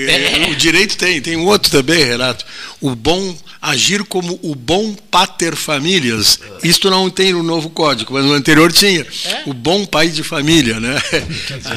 é, É. o direito tem, tem um outro também, Renato. O bom agir como o bom pater famílias. Isto não tem no novo código, mas no anterior tinha. É? O bom pai de família, né?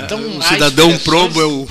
Então, o cidadão probo é o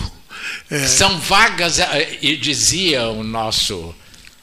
é, São vagas, eh, e dizia o nosso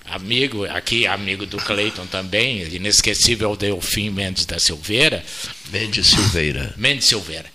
amigo, aqui amigo do Cleiton também, inesquecível Delfim Mendes da Silveira. Mendes Silveira. Mendes Silveira.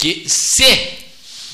Que se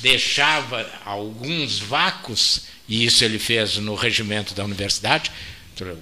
deixava alguns vácuos, e isso ele fez no regimento da universidade,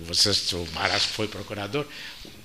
vocês, o Marasco foi procurador,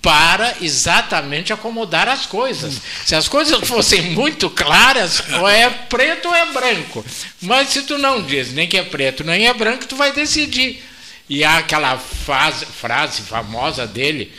para exatamente acomodar as coisas. Se as coisas fossem muito claras, ou é preto ou é branco. Mas se tu não diz nem que é preto nem é branco, tu vai decidir. E há aquela fase, frase famosa dele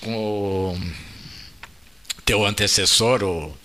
com o teu antecessor, o.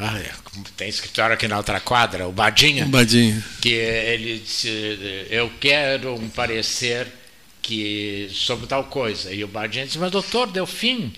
Ah, tem escritório aqui na outra quadra, o Badinha. O Badinha. Que ele disse: Eu quero um parecer que sobre tal coisa. E o Badinha disse: Mas, doutor Delfim,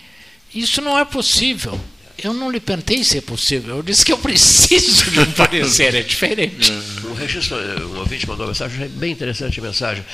isso não é possível. Eu não lhe perguntei se é possível. Eu disse que eu preciso de um parecer, é diferente. Um registro, um ouvinte mandou uma mensagem, bem interessante a mensagem,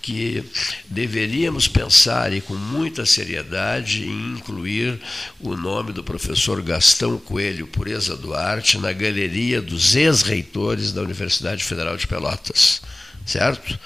que deveríamos pensar e com muita seriedade em incluir o nome do professor Gastão Coelho Pureza Duarte na galeria dos ex-reitores da Universidade Federal de Pelotas. Certo?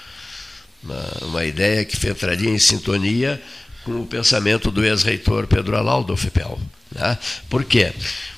Uma, uma ideia que entraria em sintonia com o pensamento do ex-reitor Pedro Alau do FIPEL. Né? Por quê?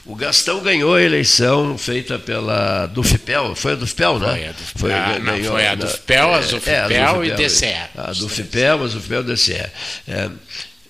O Gastão ganhou a eleição feita pela do FIPEL, foi a do FIPEL, né? Foi a do FIPEL, ah, não, foi a do FIPEL, a do FIPEL e DCE. A do FIPEL, a do FIPEL e DCE. É,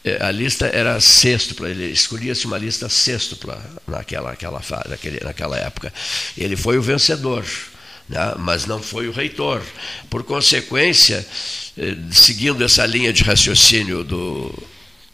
é, a lista era sexto para ele, escolhia-se uma lista sexto naquela, naquela, naquele, naquela época. Ele foi o vencedor, né? mas não foi o reitor. Por consequência, eh, seguindo essa linha de raciocínio do,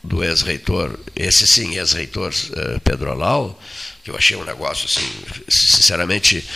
do ex-reitor, esse sim, ex-reitor uh, Pedro Alau, que eu achei um negócio assim, sinceramente,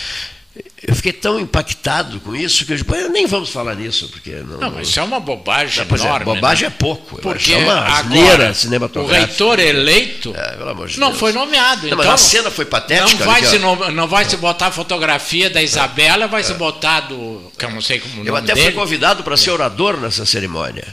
eu fiquei tão impactado com isso que eu disse, nem vamos falar nisso, porque não. Não, isso é uma bobagem não, enorme. É, bobagem né? é pouco. Porque é uma agora, cinematográfica. o reitor eleito é, de não Deus. foi nomeado. Não, então, a cena foi patética. Não vai, se, não, não vai se botar a fotografia da Isabela, vai se botar do. que eu não sei como Eu até dele. fui convidado para ser orador nessa cerimônia.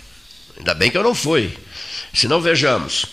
Ainda bem que eu não fui. Se não vejamos,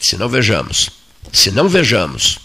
se não vejamos, se não vejamos,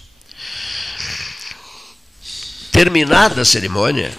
terminada a cerimônia,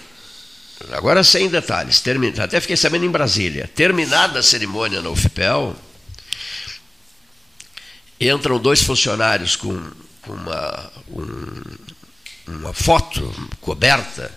agora sem detalhes, termin, até fiquei sabendo em Brasília, terminada a cerimônia na UFPEL, entram dois funcionários com, com uma, um, uma foto coberta,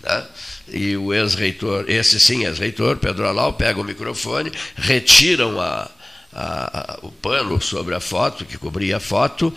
né? e o ex-reitor, esse sim, ex-reitor, Pedro Alau, pega o microfone, retiram a, a, o pano sobre a foto, que cobria a foto,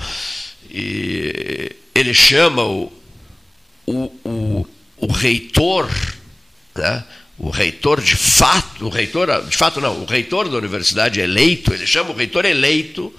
e ele chama o, o, o, o reitor, né? o reitor de fato, o reitor, de fato não, o reitor da universidade eleito, ele chama o reitor eleito,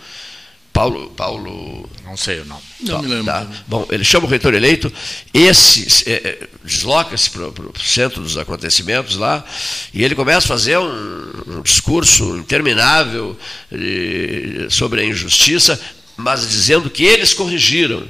Paulo, Paulo. Não sei o nome. Não tá, me lembro. Tá. Bom, ele chama o reitor eleito, esse é, desloca-se para o centro dos acontecimentos lá, e ele começa a fazer um, um discurso interminável eh, sobre a injustiça, mas dizendo que eles corrigiram,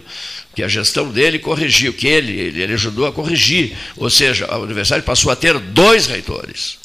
que a gestão dele corrigiu, que ele, ele, ele ajudou a corrigir. Ou seja, a universidade passou a ter dois reitores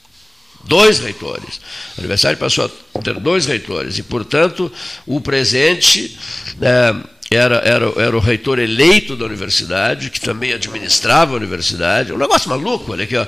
dois reitores. A universidade passou a ter dois reitores e, portanto, o presente é, era, era, era o reitor eleito da universidade, que também administrava a universidade. Um negócio maluco, olha aqui. Ó.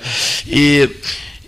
E,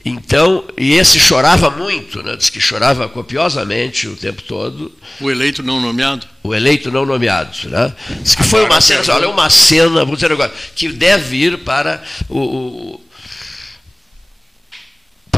Então, e esse chorava muito, né? diz que chorava copiosamente o tempo todo. O eleito não nomeado? O eleito não nomeado. Né? Diz que foi uma cena, olha, uma cena, vou dizer agora, que deve ir para o, o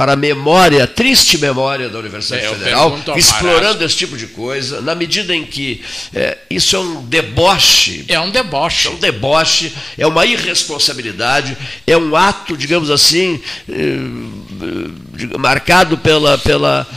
para a memória, a triste memória da Universidade É, eu Federal, explorando esse tipo de coisa, na medida em que é, isso é um deboche. É um deboche. É um deboche, é uma irresponsabilidade, é um ato, digamos assim, eh, eh, marcado pela, pela,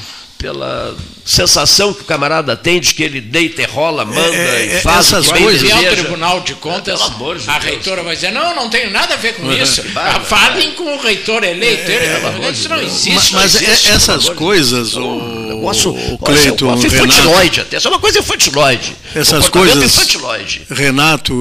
pela sensação que o camarada tem de que ele deita e rola, manda É, e faz essas o coisas. E ao deseja. Tribunal de Contas, amor de a Deus. reitora vai dizer: não, não tenho nada a ver com isso. Falem com o reitor eleito. Ele- isso não existe. Mas não existe. é- essas coisas, o, Negócio, o olha, Cleiton, é Renato, infantiloide até, isso é uma coisa infantiloide. essas coisas, infantiloide. Renato,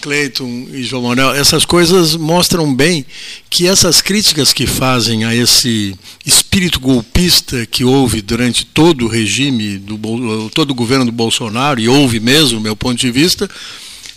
Cleiton e João Manuel, essas coisas mostram bem que essas críticas que fazem a esse espírito golpista que houve durante todo o regime, do, todo o governo do Bolsonaro, e houve mesmo, do meu ponto de vista,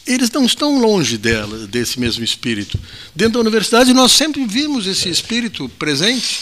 eles não estão longe dela, desse mesmo espírito. Dentro da universidade, nós sempre vimos esse espírito presente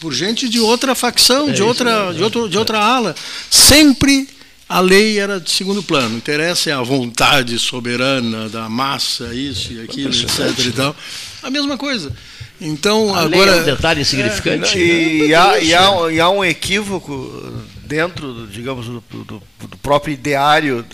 por gente de outra facção, É de, outra, é, de, outro, de outra ala. Sempre a lei era de segundo plano. O interesse é a vontade soberana da massa, isso e aquilo, etc. E tal. A mesma coisa. Então, A lei agora. é um detalhe insignificante. E, e há, e há- e há um equívoco dentro, do, digamos, do, do- do próprio ideário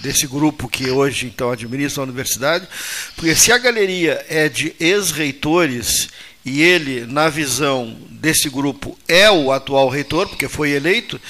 desse grupo que hoje então administra a universidade, porque se a galeria é de ex-reitores e ele, na visão desse grupo, é o atual reitor, porque foi eleito,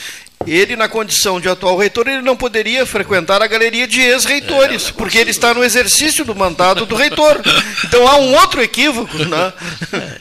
ele, na condição de atual reitor, ele não poderia frequentar a galeria de ex-reitores, porque ele está no exercício do mandato do reitor. Então há um outro equívoco, né?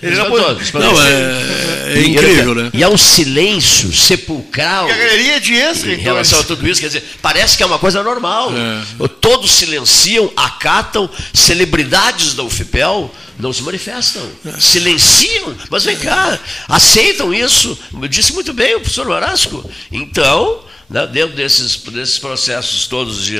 Ele não pode- Não, é, é incrível, né? E há um silêncio sepulcral E a galeria de em ex-reitores. relação a tudo isso. Quer dizer, parece que é uma coisa normal. É. Todos silenciam, acatam, celebridades da UFPEL não se manifestam, silenciam, mas vem cá, aceitam isso. Disse muito bem o professor Marasco. Então, dentro desses, desses processos todos de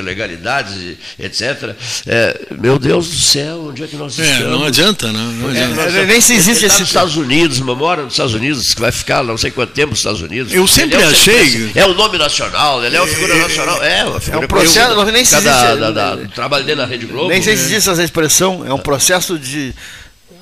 legalidades, e etc., é, meu Deus do céu, onde é que nós É, estamos? não adianta, né? Não É, adianta. nós- nem se existe tá esse- nos Estados Unidos, uma mora nos Estados Unidos, que vai ficar não sei quanto tempo nos Estados Unidos. Eu sempre Ele é um- achei- É um nome nacional, ele é uma figura nacional. É, uma figura um processo, nem se existe- da, da, da- do trabalho dele na Rede Globo. Nem sei se existe essa expressão, é um processo de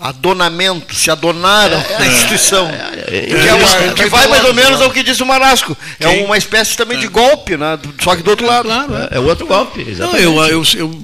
adonamento, se adonaram É, na é, instituição. é, é, que, é uma- é, que vai mais ou menos é, ao que disse o Marasco. É Quem? uma espécie também de golpe, né? só que do outro lado. Claro, é. É outro golpe, Não, eu, eu, eu,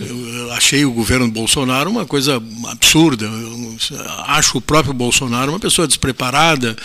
eu achei o governo Bolsonaro uma coisa absurda. Eu acho o próprio Bolsonaro uma pessoa despreparada,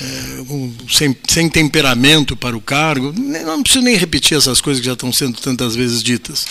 é, sem, sem temperamento para o cargo. Não preciso nem repetir essas coisas que já estão sendo tantas vezes ditas.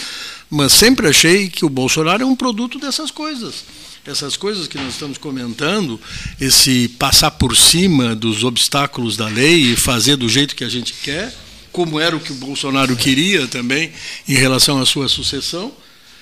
Mas sempre achei que o Bolsonaro é um produto dessas coisas. Essas coisas que nós estamos comentando, esse passar por cima dos obstáculos da lei e fazer do jeito que a gente quer, como era o que o Bolsonaro queria também em relação à sua sucessão,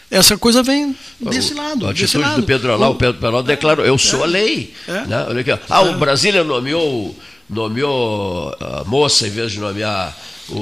essa coisa vem desse lado. A desse atitude lado. do Pedro Alá, o Pedro Peló declarou, eu sou a lei. É. Né? Olha aqui, ó. Ah, o Brasília nomeou, nomeou a moça em vez de nomear o,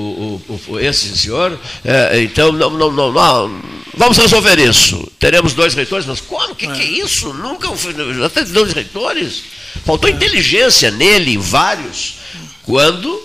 o- o- esse senhor. É, então, não, não, não, não, vamos resolver isso. Teremos dois reitores, mas como? O que, que é isso? Nunca teve dois reitores? Faltou inteligência nele, em vários, quando,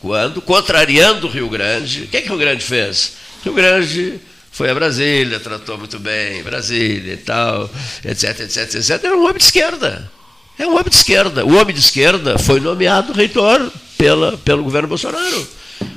quando, contrariando o Rio Grande, o que, que o Rio Grande fez? Rio Grande foi a Brasília, tratou muito bem Brasília e tal, etc, etc, etc. Era um homem de esquerda. É um homem de esquerda. O homem de esquerda foi nomeado reitor pela, pelo governo Bolsonaro,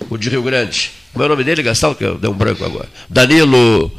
o de Rio Grande. Como é o nome dele, Gastão? Que deu um branco agora. Danilo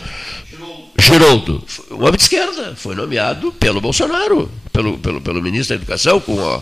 Giroldo. Um homem de esquerda. Foi nomeado pelo Bolsonaro, pelo, pelo, pelo ministro da Educação. Com, ó?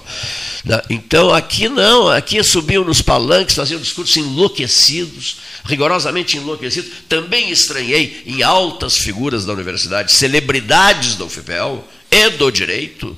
Então, aqui não. Aqui subiam nos palanques, faziam discursos enlouquecidos, rigorosamente enlouquecidos. Também estranhei em altas figuras da universidade, celebridades da UFPEL e do direito,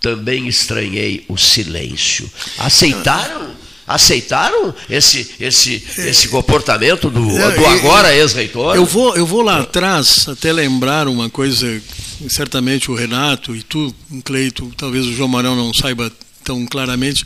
também estranhei o silêncio. Aceitaram? Aceitaram esse, esse, esse comportamento do, É, do agora ex-reitor? Eu vou, eu vou lá atrás até lembrar uma coisa, certamente o Renato e tu, Cleito, talvez o João Marão não saiba tão claramente.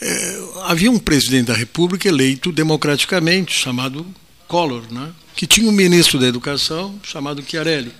É, havia um presidente da República eleito democraticamente, chamado Collor, né? que tinha um ministro da Educação chamado Chiarelli.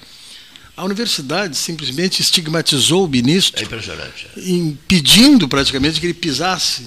A universidade simplesmente estigmatizou o ministro. É impressionante. Impedindo praticamente que ele pisasse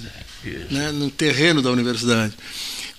né, no terreno da universidade.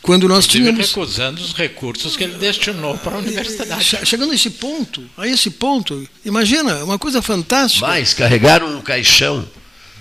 Quando nós Inclusive tínhamos. recusando os recursos que ele destinou para a universidade. Che- Chegando a esse ponto, a esse ponto, imagina, uma coisa fantástica. Mas carregaram um caixão.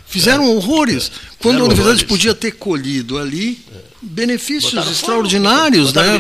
Fizeram horrores. Quando Fizeram a universidade horrores. podia ter colhido ali benefícios Botaram extraordinários o né, da para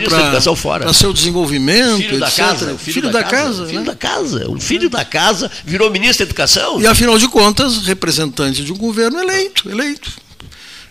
seu desenvolvimento, Filho da etc. casa. o Filho, da, casa. o filho né? da casa. Um filho da casa virou ministro da Educação. E afinal de contas, representante de um governo eleito, eleito.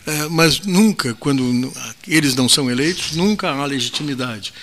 É, mas nunca, quando eles não são eleitos, nunca há legitimidade.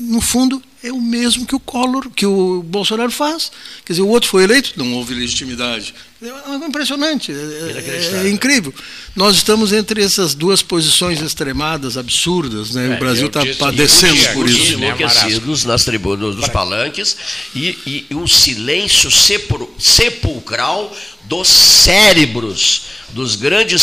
No fundo, é o mesmo que o Collor, que o Bolsonaro faz. Quer dizer, o outro foi eleito, não houve legitimidade. É impressionante, é- é, é incrível. Nós estamos entre essas duas posições extremadas, absurdas. Né? É, o Brasil está padecendo por isso. enlouquecidos nas tribunas dos palanques e, e um silêncio sepul- sepulcral dos cérebros, dos grandes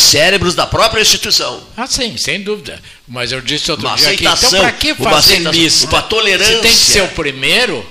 cérebros da própria instituição. Ah, sim, sem dúvida. Mas eu disse outro Uma dia então para que uma fazer aceitação, lista? uma tolerância. Se tem que ser o primeiro,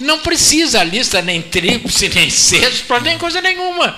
não precisa lista nem tríplice, nem sexto, nem coisa nenhuma.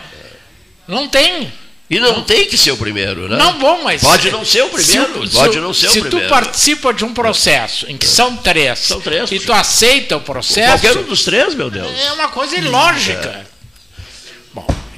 Não tem. E não tem que ser o primeiro, né? Não bom, mas. Pode não ser o primeiro. Se, pode se- não ser o se primeiro. tu participa de um processo em que são três, São três, e tu aceita o processo. Qualquer um dos três, meu Deus. É uma coisa ilógica.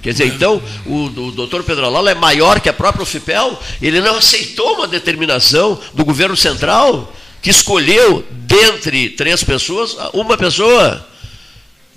Quer dizer, então, o, o doutor Pedro Lala é maior que a própria UFIPEL, ele não aceitou uma determinação do governo central que escolheu, dentre três pessoas, uma pessoa.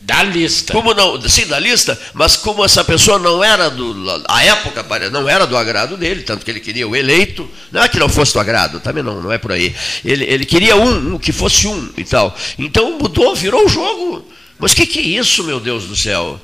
Da lista. Como não, sim, da lista, mas como essa pessoa não era do. A época não era do agrado dele, tanto que ele queria o eleito, não é que não fosse do agrado, também não, não é por aí. Ele, ele queria um, um, que fosse um e tal. Então mudou, virou o jogo. Mas o que, que é isso, meu Deus do céu?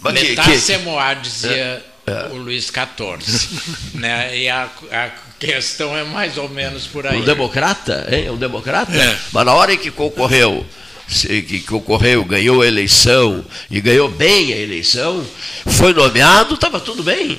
Mas que- Letar que- Semoá dizia o Luís XIV. né? E a, a questão é mais ou menos por aí. Um democrata, hein? É um democrata. É. Mas na hora em que concorreu, que concorreu, ganhou a eleição e ganhou bem a eleição, foi nomeado, estava tudo bem.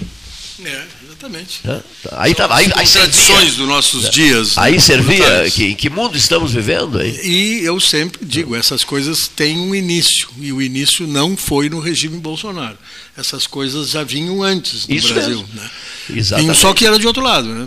É, exatamente. né? Aí, tava, aí, aí Contradições servia, dos nossos dias. Aí né, servia, que, em que mundo estamos vivendo aí? E eu sempre digo, essas coisas têm um início, e o início não foi no regime Bolsonaro. Essas coisas já vinham antes no Isso Brasil. mesmo. Né? Exatamente. E Só que era de outro lado. Né?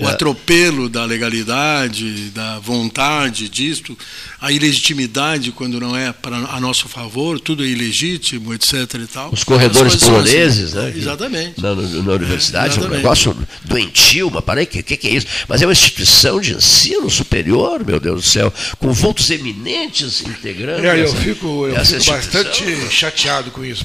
O É. atropelo da legalidade, da vontade disto, a ilegitimidade quando não é para a nosso favor, tudo é ilegítimo, etc. E tal. Os corredores poloneses, assim. né? Exatamente. Na, na- universidade, um exatamente. negócio doentio, mas parei, o que, que, que é isso? Mas é uma instituição de ensino superior, meu Deus do céu, com vultos eminentes integrando. É, eu fico, eu fico bastante chateado com isso,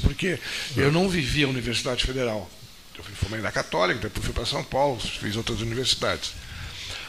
porque eu não vivi a Universidade Federal. Eu fui formei na Católica, depois fui para São Paulo, fiz outras universidades.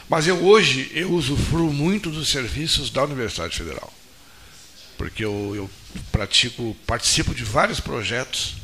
Mas eu hoje eu usufruo muito dos serviços da Universidade Federal. Porque eu, eu pratico, participo de vários projetos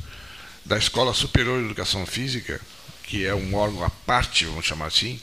da Escola Superior de Educação Física, que é um órgão à parte, vamos chamar assim,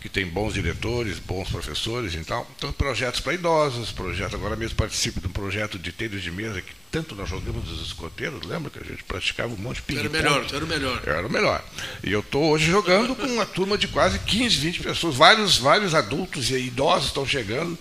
que tem bons diretores, bons professores e tal. Então, projetos para idosos, projeto, agora mesmo participo de um projeto de tênis de mesa que tanto nós jogamos nos escoteiros, lembra que a gente praticava um monte de Tu era ping-pong? melhor, era o melhor. Era o melhor. E eu estou hoje jogando com uma turma de quase 15, 20 pessoas. Vários, vários adultos e idosos estão chegando.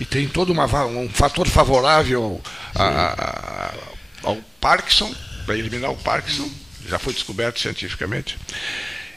E tem todo uma, um fator favorável a- a- ao Parkinson, para eliminar o Parkinson. Já foi descoberto cientificamente.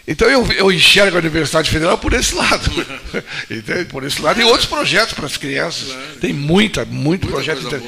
Então eu, eu enxergo a Universidade Federal por esse lado. Entende? Por esse lado. E outros projetos para as crianças. Tem muita, muito projeto. boa, claro.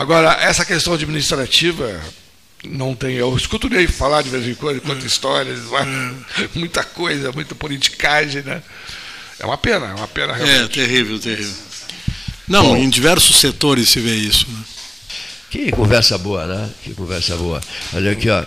Agora, essa questão administrativa não tem. Eu escuto ele falar de vez em quando, conta histórias, muita coisa, muita politicagem, né? É uma pena, é uma pena É, realmente. terrível, terrível. Não, Bom. em diversos setores se vê isso. né? Que conversa boa, né? Que conversa boa. Olha aqui, ó.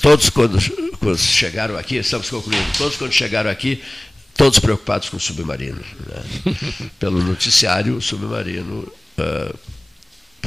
Todos quando, quando chegaram aqui, estamos concluindo, todos quando chegaram aqui, todos preocupados com o submarino. né? Pelo noticiário, o submarino. ah,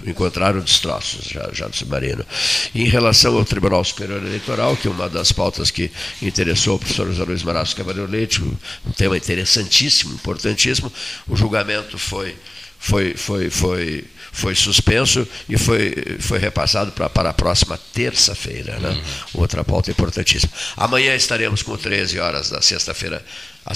encontraram destroços já, já do submarino. Em relação ao Tribunal Superior Eleitoral, que é uma das pautas que interessou o professor José Luiz Marasso Cavaleiro Leite, um um tema interessantíssimo, importantíssimo, o julgamento foi, foi, foi, foi, foi suspenso e foi, foi repassado pra, para a próxima terça-feira. Né? Outra pauta importantíssima. Amanhã estaremos com 13 horas da sexta-feira a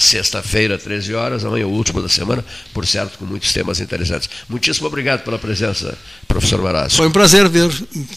sexta-feira, 13 horas, amanhã o último da semana, por certo, com muitos temas interessantes. Muitíssimo obrigado pela presença, professor Marazzo. Foi um prazer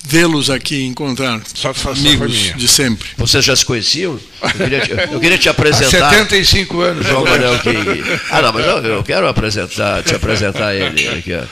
vê-los aqui, encontrar amigos de sempre. Vocês já se conheciam? Eu queria te, eu queria te apresentar. Há 75 anos. João Manuel King. Ah, não, mas eu, eu quero apresentar, te apresentar ele aqui, ó.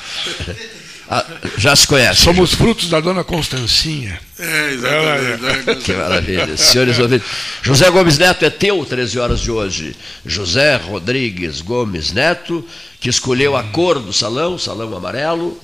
Ah, já se conhece. Somos frutos da dona Constancinha. É, exatamente. É. Que maravilha. Senhores ouvintes. José Gomes Neto é teu 13 horas de hoje. José Rodrigues Gomes Neto, que escolheu a cor do salão, salão amarelo,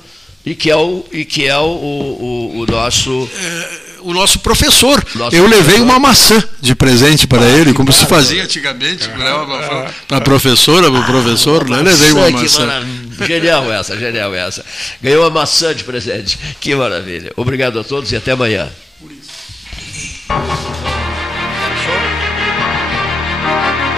e que é o, e que é o, o, o nosso. É, o nosso professor. Nosso Eu levei professor. uma maçã de presente para ah, ele, como se fazia antigamente, ah, para a professora, para o professor, né? levei uma maçã. Genial essa, genial essa. Ganhou uma maçã de presente. Que maravilha. Obrigado a todos e até amanhã.